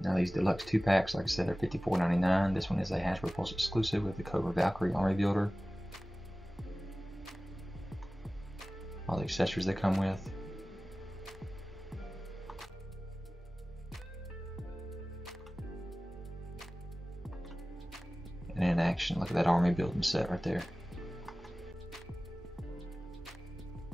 Now these deluxe two packs, like I said, are $54.99. This one is a Hasbro Pulse exclusive with the Cobra Valkyrie Army Builder. All the accessories they come with. Action, look at that army building set right there.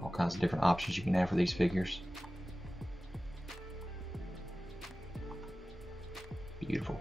All kinds of different options you can have for these figures. Beautiful.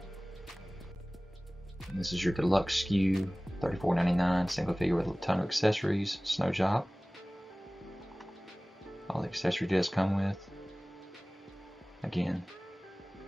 And this is your deluxe SKU, $34.99, single figure with a ton of accessories, snow job. All the accessory discs come with. Again,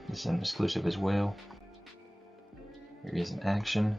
this is an exclusive as well. Here an action.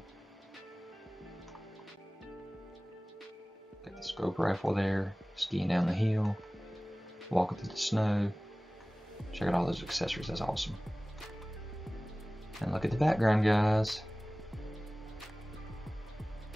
Got the scope rifle there, skiing down the hill, walking through the snow. Check out all those accessories, that's awesome. And look at the background, guys.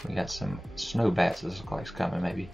We got some snow bats this looks like it's coming, maybe.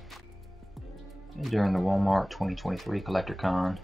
And during the Walmart 2023 Collector Con,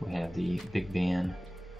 we have the Big Ben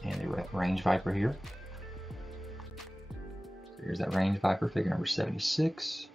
and the Range Viper here. So here's that Range Viper figure number 76.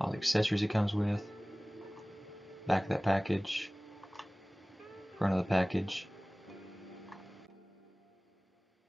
All the accessories it comes with. Back of that package. Front of the package.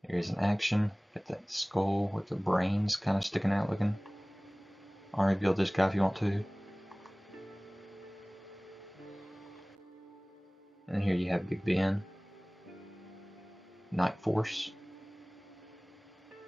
Here's an action. Got that skull with the brains kind of sticking out looking. I'll rebuild this guy if you want to. And here you have Big Ben. Night Force.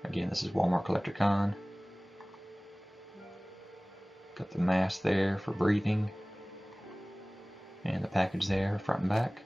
Again, this is Walmart Collector Con. Got the mask there for breathing. And the package there, front and back.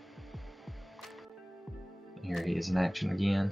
Here he is in action again.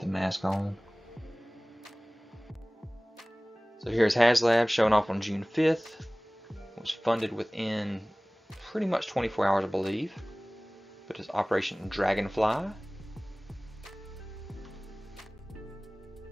The mask on. So here's HasLab showing off on June 5th. It was funded within pretty much 24 hours, I believe. But it's Operation Dragonfly.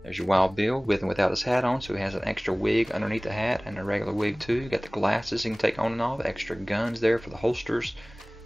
There's your Wild Bill with and without his hat on, so he has an extra wig underneath the hat and a regular wig too. Got the glasses he can take on and off, extra guns there for the holsters,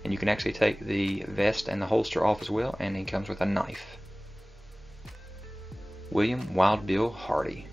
and you can actually take the vest and the holster off as well, and he comes with a knife. William Wild Bill Hardy.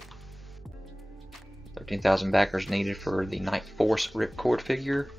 13,000 backers needed for the Night Force Ripcord figure.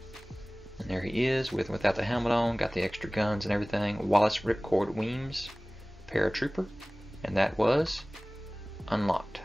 And there he is, with and without the helmet on, got the extra guns and everything. Wallace Ripcord Weems, Paratrooper. And that was unlocked.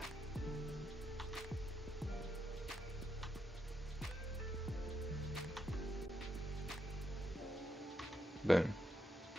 Boom.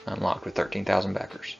Unlocked with 13,000 backers.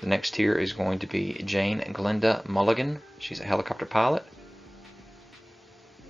The next tier is going to be Jane Glenda Mulligan. She's a helicopter pilot.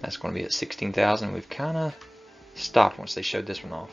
That's going to be at 16,000. We've kind of stopped once they showed this one off.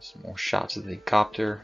Some more shots of the copter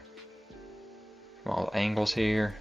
from all angles here.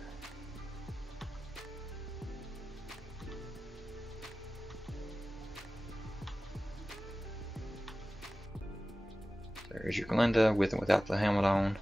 There's your Glenda with and without the helmet on.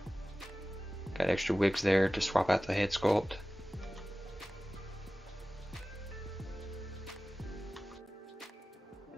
Got extra wigs there to swap out the head sculpt.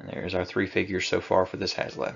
And there's our three figures so far for this HasLab.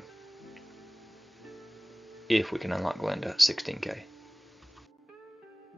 If we can unlock Glenda 16K.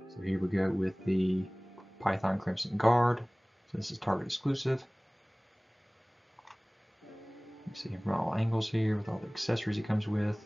So here we go with the Python Crimson Guard. So this is target exclusive. You see him from all angles here with all the accessories he comes with.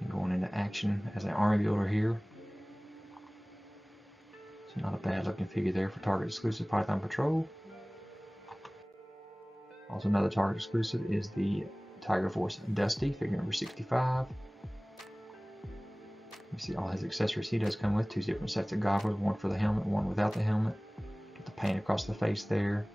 And going into action as an army builder here. So not a bad looking figure there for Target exclusive Python Patrol. Also another Target exclusive is the Tiger Force Dusty, figure number 65. You see all his accessories he does come with, two different sets of goggles, one for the helmet, one without the helmet. Get the paint across the face there.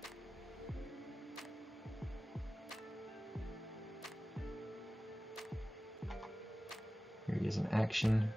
Here he is in action.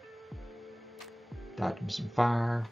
Dodging some fire.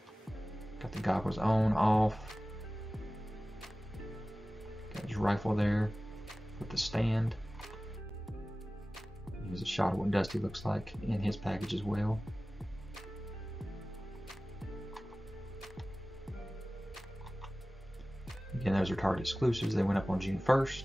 Got the goggles on, off. Got his rifle there with the stand. Here's a shot of what Dusty looks like in his package as well. Again, those are Target exclusives. They went up on June 1st.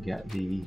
You got the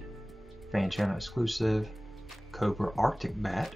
fan channel exclusive Cobra Arctic Bat.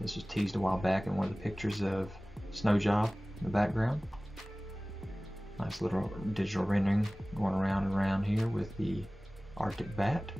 This was teased a while back in one of the pictures of Snow Job in the background. Nice little digital rendering going around and around here with the Arctic Bat.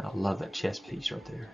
I love that chest piece right there.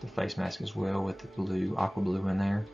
The face mask as well with the blue, aqua blue in there.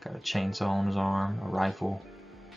Got a chainsaw on his arm, a rifle,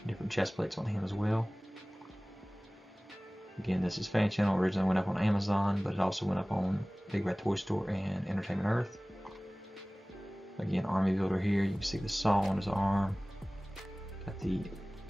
different chest plates on him as well. Again, this is Fan Channel. Originally went up on Amazon, but it also went up on Big Bad Toy Store and Entertainment Earth. Again, Army Builder here. You can see the saw on his arm. Got the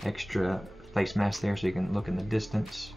extra face mask there so you can look in the distance.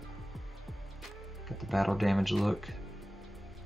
Got the battle damage look.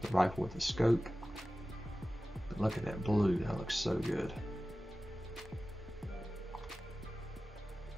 The rifle with the scope. But look at that blue. That looks so good.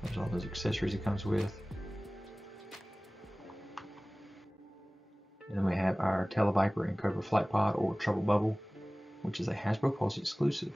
There's all those accessories it comes with. And then we have our Televiper and Cobra Flight Pod or Trouble Bubble, which is a Hasbro Pulse exclusive.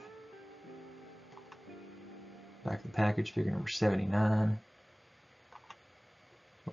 Back of the package, figure number 79.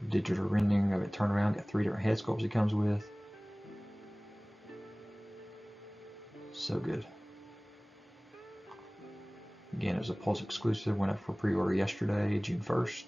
Digital rendering of it turned around, got three different head sculpts it comes with. So good. Again, it was a Pulse exclusive, went up for pre-order yesterday, June 1st.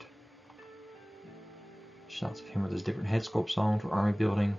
Shots of him with his different head sculpts on for army building.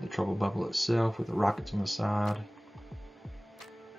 The trouble bubble itself with the rockets on the side.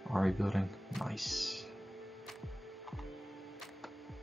Army building, nice.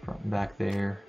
Front and back there.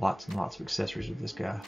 Lots and lots of accessories with this guy.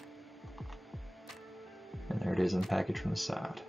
And there it is in the package from the side.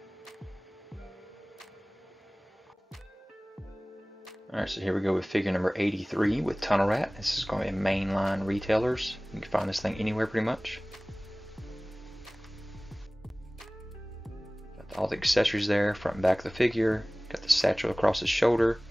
Alright, so here we go with figure number 83 with Tunnel Rat. This is going to be mainline retailers. You can find this thing anywhere pretty much. All the accessories there, front and back of the figure. Got the satchel across his shoulder.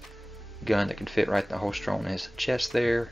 Gun that can fit right in the holster on his chest there.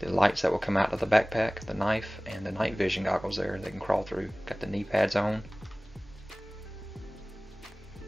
The lights that will come out of the backpack, the knife, and the night vision goggles there they can crawl through. Got the knee pads on.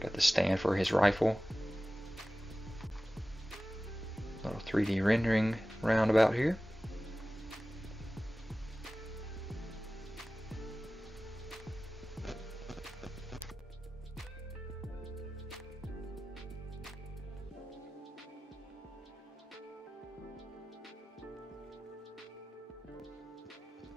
Got the stand for his rifle. Little 3D rendering roundabout here.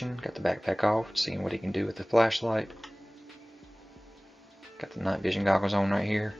Got the backpack off, seeing what he can do with the flashlight. Got the night vision goggles on right here.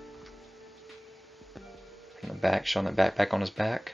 From the back, showing the backpack on his back.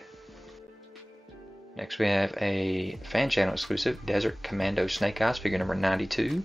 Next we have a fan channel exclusive Desert Commando Snake Eyes figure number 92.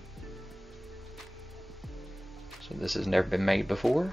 So this has never been made before.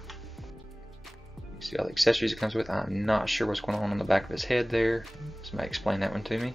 You see all the accessories it comes with. I'm not sure what's going on on the back of his head there. Somebody explain that one to me.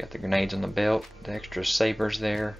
Got the grenades on the belt, the extra sabers there,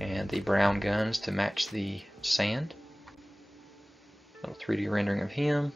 and the brown guns to match the sand. Little 3D rendering of him.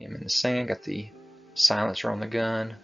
Him in the sand, got the silencer on the gun.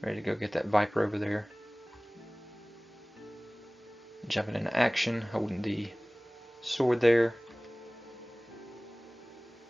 Ready to go get that Viper over there. Jumping into action, holding the sword there.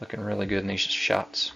Looking really good in these shots.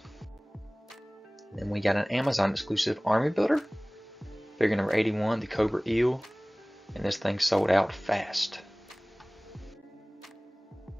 And then we got an Amazon exclusive army builder. Figure number 81, the Cobra Eel. And this thing sold out fast.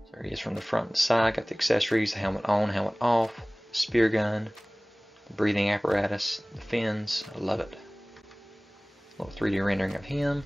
So there he is from the front and side. Got the accessories, the helmet on, helmet off, spear gun, breathing apparatus, the fins. I love it. A little 3D rendering of him.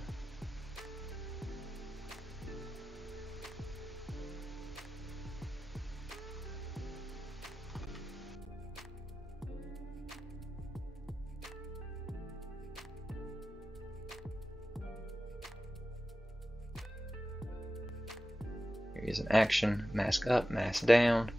Here is an action, mask up, mask down.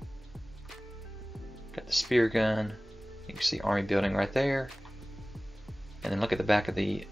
Got the spear gun. You can see army building right there. And then look at the back of the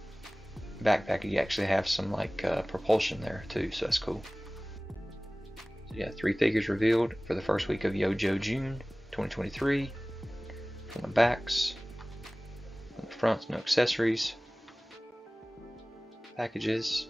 backpack. You actually have some like uh, propulsion there too, so that's cool. So yeah, three figures revealed for the first week of YoJoe June 2023. From the backs, from the fronts, no accessories. Packages,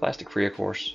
plastic free of course.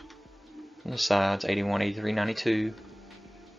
From the sides, 81, 83, 92,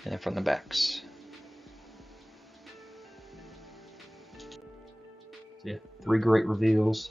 and then from the backs. Three great reveals.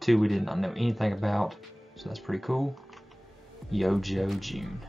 Two we did not know anything about, so that's pretty cool. YoJoe June.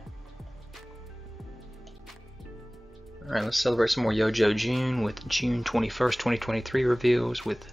Alright, let's celebrate some more YoJoe June with June 21st, 2023 reveals with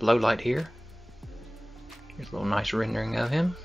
Low Light here. Here's a little nice rendering of him.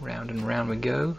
Round and round we go.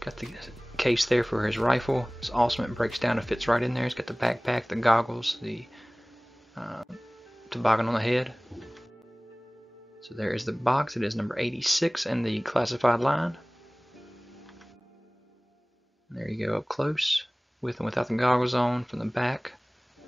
Got the case there for his rifle. It's awesome. It breaks down and fits right in there. He's got the backpack, the goggles, the uh, toboggan on the head. So there is the box. It is number 86 in the classified line. There you go up close with and without the goggles on from the back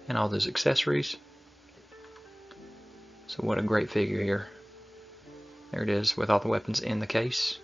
and all those accessories. So what a great figure here. There it is with all the weapons in the case.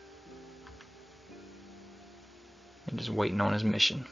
And just waiting on his mission.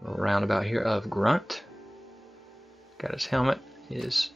A little roundabout here of Grunt. Got his helmet, his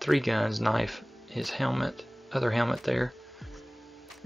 three guns, knife, his helmet, other helmet there,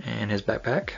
and his backpack.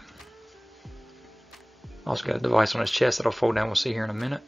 Also got a device on his chest that'll fold down, we'll see here in a minute.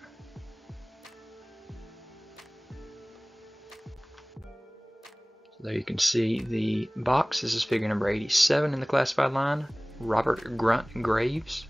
So there you can see the box. This is figure number 87 in the classified line. Robert Grunt Graves.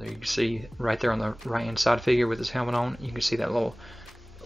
There you can see right there on the right hand side figure with his helmet on, you can see that little,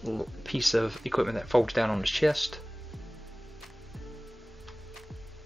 little piece of equipment that folds down on his chest.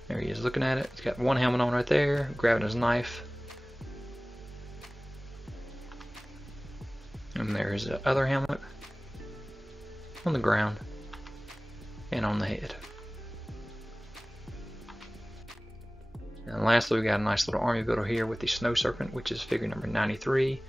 There he is looking at it. He's got one helmet on right there, grabbing his knife. And there's the other helmet on the ground and on the head. And lastly, we got a nice little army builder here with the Snow Serpent, which is figure number 93.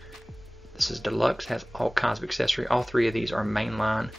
This is deluxe, has all kinds of accessory. All three of these are mainline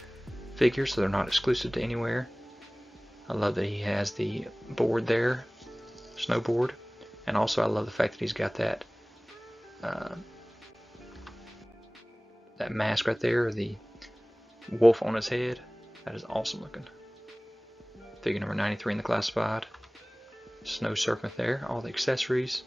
figures, so they're not exclusive to anywhere. I love that he has the board there, snowboard, and also I love the fact that he's got that uh, that mask right there, the wolf on his head. That is awesome looking. Figure number 93 in the classified. Snow Serpent there, all the accessories.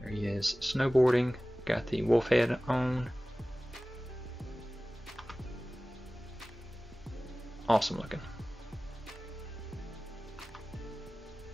There he is, snowboarding, got the wolf head on. Awesome looking.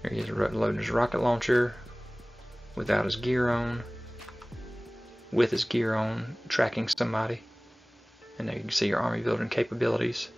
There he is loading his rocket launcher without his gear on, with his gear on, tracking somebody. And there you can see your army building capabilities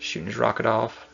shooting his rocket off.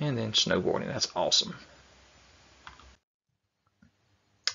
And then snowboarding, that's awesome.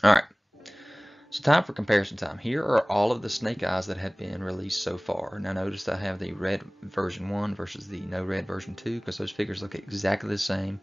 Alright, so time for comparison time. Here are all of the Snake Eyes that have been released so far. Now notice I have the red version 1 versus the no red version 2 because those figures look exactly the same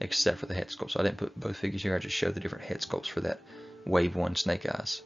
except for the head sculpt. So I didn't put both figures here, I just showed the different head sculpts for that Wave 1 Snake Eyes.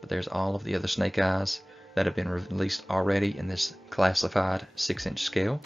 But there's all of the other Snake Eyes that have been released already in this classified 6 inch scale.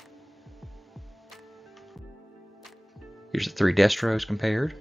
Here's the three Destros compared.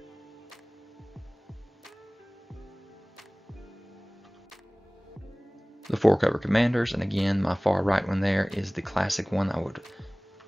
The four Cobra Commanders, and again, my far right one there is the classic one I would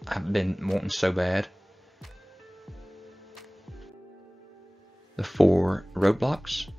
I've been wanting so bad. The four roadblocks.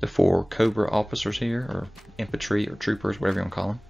The four Cobra officers here, or infantry or troopers, whatever you want to call them.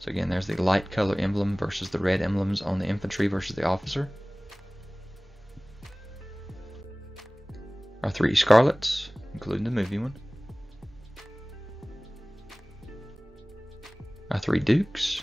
So again, there's the light color emblem versus the red emblems on the infantry versus the officer. Our three Scarlets, including the movie one. Our three Dukes.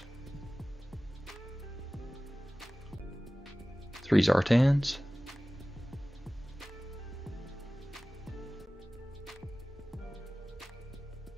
Three Zartans.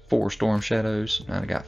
Four Storm Shadows. And I got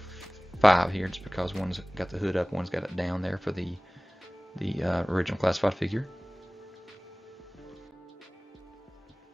five here just because one's got the hood up, one's got it down there for the the uh, original classified figure.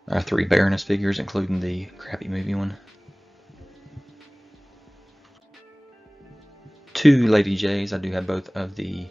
Our three Baroness figures, including the crappy movie one. Two Lady Jaye's. I do have both of the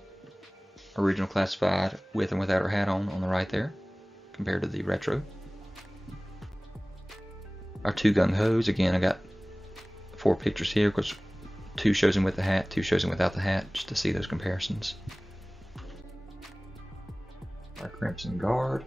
original classified with and without her hat on on the right there, compared to the retro. Our two Gung Ho's. Again, I got four pictures here because two shows him with the hat, two shows him without the hat, just to see those comparisons. Our Crimson Guard.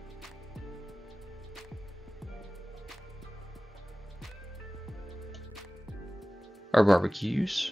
Our barbecues.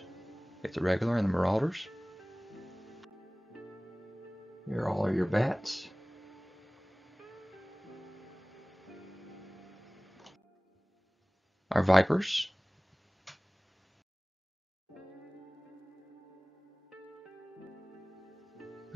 Get the regular and the marauders. Here are all of your bats. Our vipers.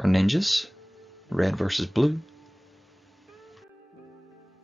Our ninjas, red versus blue.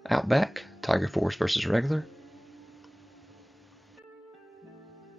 Outback, Tiger Force versus regular.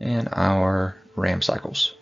And our ram cycles.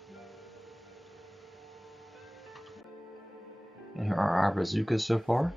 Here are our bazookas so far.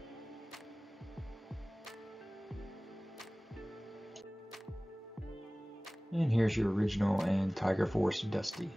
And here's your original and Tiger Force Dusty.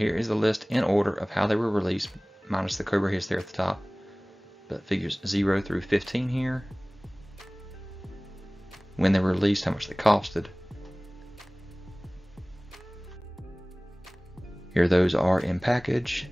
Here is the list in order of how they were released, minus the Cobra Hiss there at the top. But figures 0 through 15 here. When they were released, how much they costed. Here those are in package.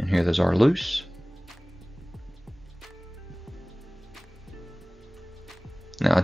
And here those are loose.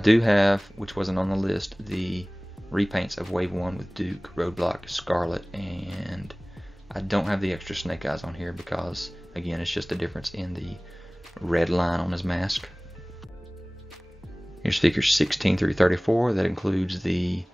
Do have, which wasn't on the list, the repaints of Wave 1 with Duke, Roadblock, Scarlet, and I don't have the extra Snake Eyes on here because, again, it's just a difference in the red line on his mask. Here's figures 16 through 34. That includes the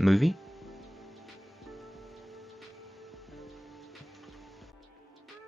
movie.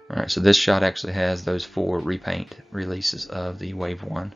Alright, so this shot actually has those four repaint releases of the Wave 1.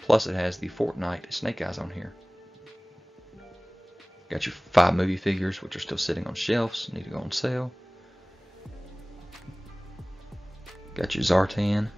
Plus it has the Fortnite Snake Eyes on here. Got your five movie figures, which are still sitting on shelves, need to go on sale. Got your Zartan.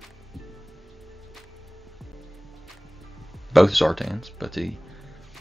Both Zartans, but the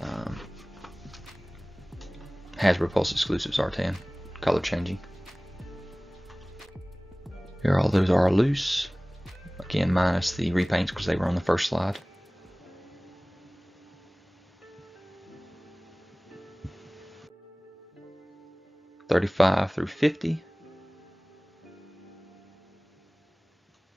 um, Hasbro Pulse exclusive Zartan, color changing. Here all those are loose. Again, minus the repaints because they were on the first slide. Thirty-five through fifty.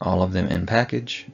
All of them in package.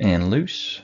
and loose.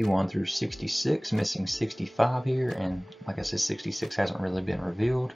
Fifty-one through sixty-six, missing sixty-five here, and like I said, sixty-six hasn't really been revealed.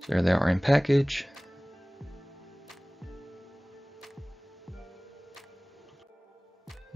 So there they are in package.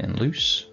And loose.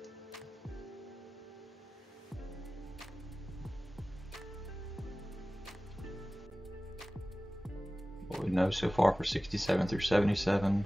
what we know so far for 67 through 77,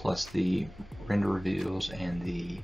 plus the render reveals and the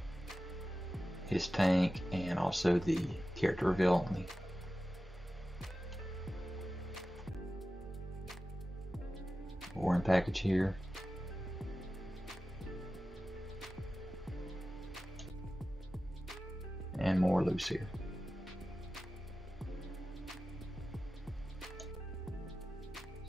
HISS tank, and also the character reveal only. Warren package here. And more loose here.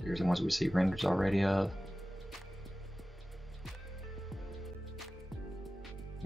Here's the ones we see renders already of.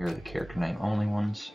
Here are the character name only ones.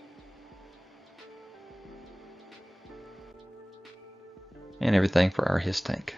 And everything for our HISS tank.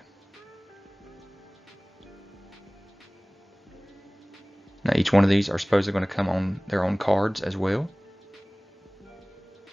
Now each one of these are supposedly going to come on their own cards as well.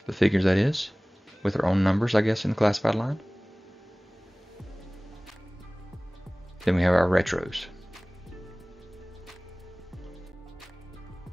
The figures that is, with their own numbers I guess in the classified line. Then we have our retros.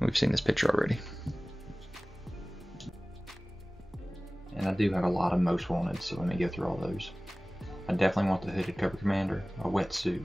We've seen this picture already. And I do have a lot of most wanted, so let me go through all those. I definitely want the Hooded Cobra Commander, a wetsuit,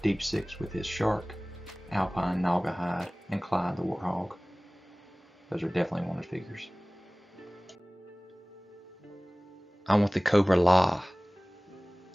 Deep Six with his shark, Alpine, Gnawgahyde, and Clyde the Warthog. Those are definitely wanted figures. I want the Cobra La,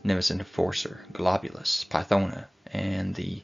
Nemesis Enforcer, Globulus, Pythona, and the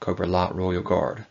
Cobra La Royal Guard.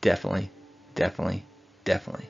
Definitely, definitely, definitely.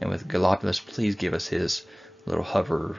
And with Globulus, please give us his little hover,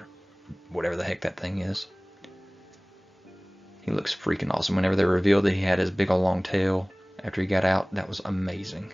whatever the heck that thing is. He looks freaking awesome. Whenever they revealed that he had his big old long tail after he got out, that was amazing.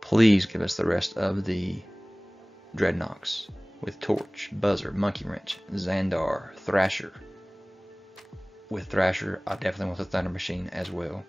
Please give us the rest of the Dreadnoks with Torch, Buzzer, Monkey Wrench, Zandar, Thrasher. With Thrasher, I definitely want the Thunder Machine as well.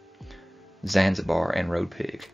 Zanzibar and Road Pig.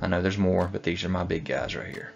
I know there's more, but these are my big guys right here.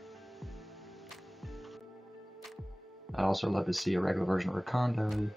I'd also love to see a regular version of Recondo,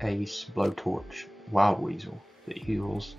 Ace, Blowtorch, Wild Weasel, The Eagles,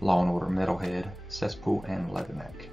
Law and Order Metalhead, Cesspool, and Leatherneck.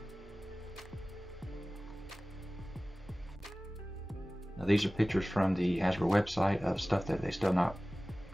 Now these are pictures from the Hasbro website of stuff that they still not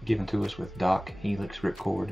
given to us with Doc, Helix, Ripcord,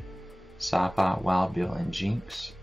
Sci-Fi, Wild Bill, and Jinx.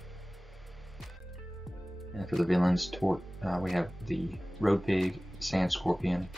And for the villains, Tort, uh, we have the Road Pig, Sand Scorpion,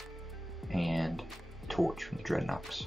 and Torch from the Dreadnoks.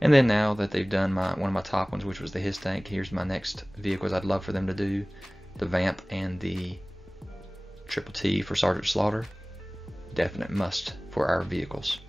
And then now that they've done my one of my top ones, which was the HISS tank, here's my next vehicles I'd love for them to do. The Vamp and the Triple T for Sergeant Slaughter. Definite must for our vehicles.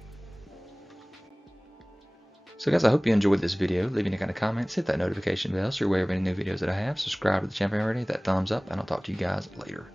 So guys, I hope you enjoyed this video. Leave any kind of comments, hit that notification bell so you're aware of any new videos that I have. Subscribe to the channel already, that thumbs up, and I'll talk to you guys later.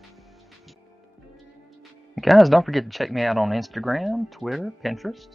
Guys, don't forget to check me out on Instagram, Twitter, Pinterest.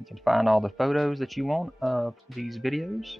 You can find all the photos that you want of these videos.